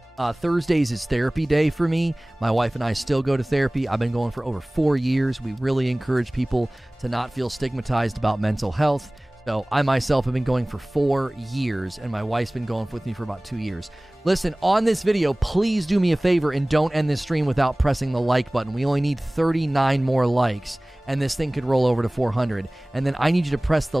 Uh, Thursdays is therapy day for me. My wife and I still go to therapy. I've been going for over four years. We really encourage people to not feel stigmatized about mental health. So I myself have been going for four years, and my wife's been going with me for about two years. Listen, on this video, please do me a favor and don't end this stream without pressing the like button. We only need 39 more likes, and this thing could roll over to 400. And then I need you to press the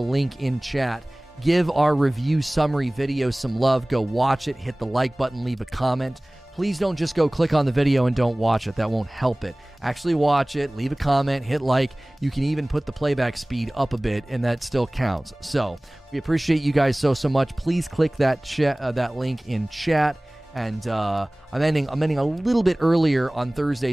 link in chat Give our review summary video some love. Go watch it, hit the like button, leave a comment. Please don't just go click on the video and don't watch it. That won't help it. Actually, watch it, leave a comment, hit like. You can even put the playback speed up a bit, and that still counts. So we appreciate you guys so so much. Please click that chat, uh, that link in chat, and uh, I'm ending I'm ending a little bit earlier on Thursday,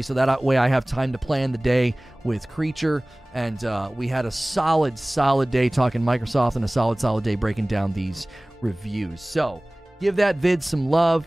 so that way I have time to plan the day with Creature. And uh, we had a solid, solid day talking Microsoft, and a solid, solid day breaking down these reviews. So give that vid some love.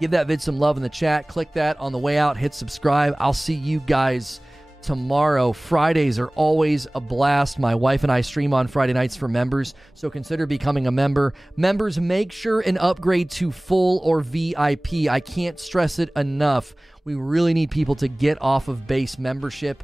Give that vid some love in the chat. Click that on the way out. Hit subscribe. I'll see you guys tomorrow. Fridays are always a blast. My wife and I stream on Friday nights for members, so consider becoming a member. Members, make sure and upgrade to full or VIP. I can't stress it enough. We really need people to get off of base membership.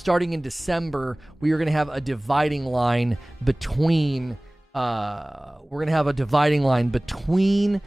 Starting in December, we are going to have a dividing line between. Uh, we're going to have a dividing line between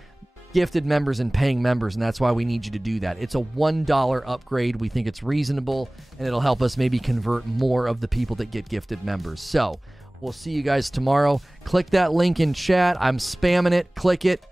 gifted members and paying members, and that's why we need you to do that. It's a $1 upgrade. We think it's reasonable, and it'll help us maybe convert more of the people that get gifted members. So we'll see you guys tomorrow. Click that link in chat. I'm spamming it. Click it.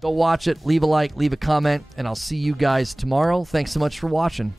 Go watch it. Leave a like, leave a comment, and I'll see you guys tomorrow. Thanks so much for watching.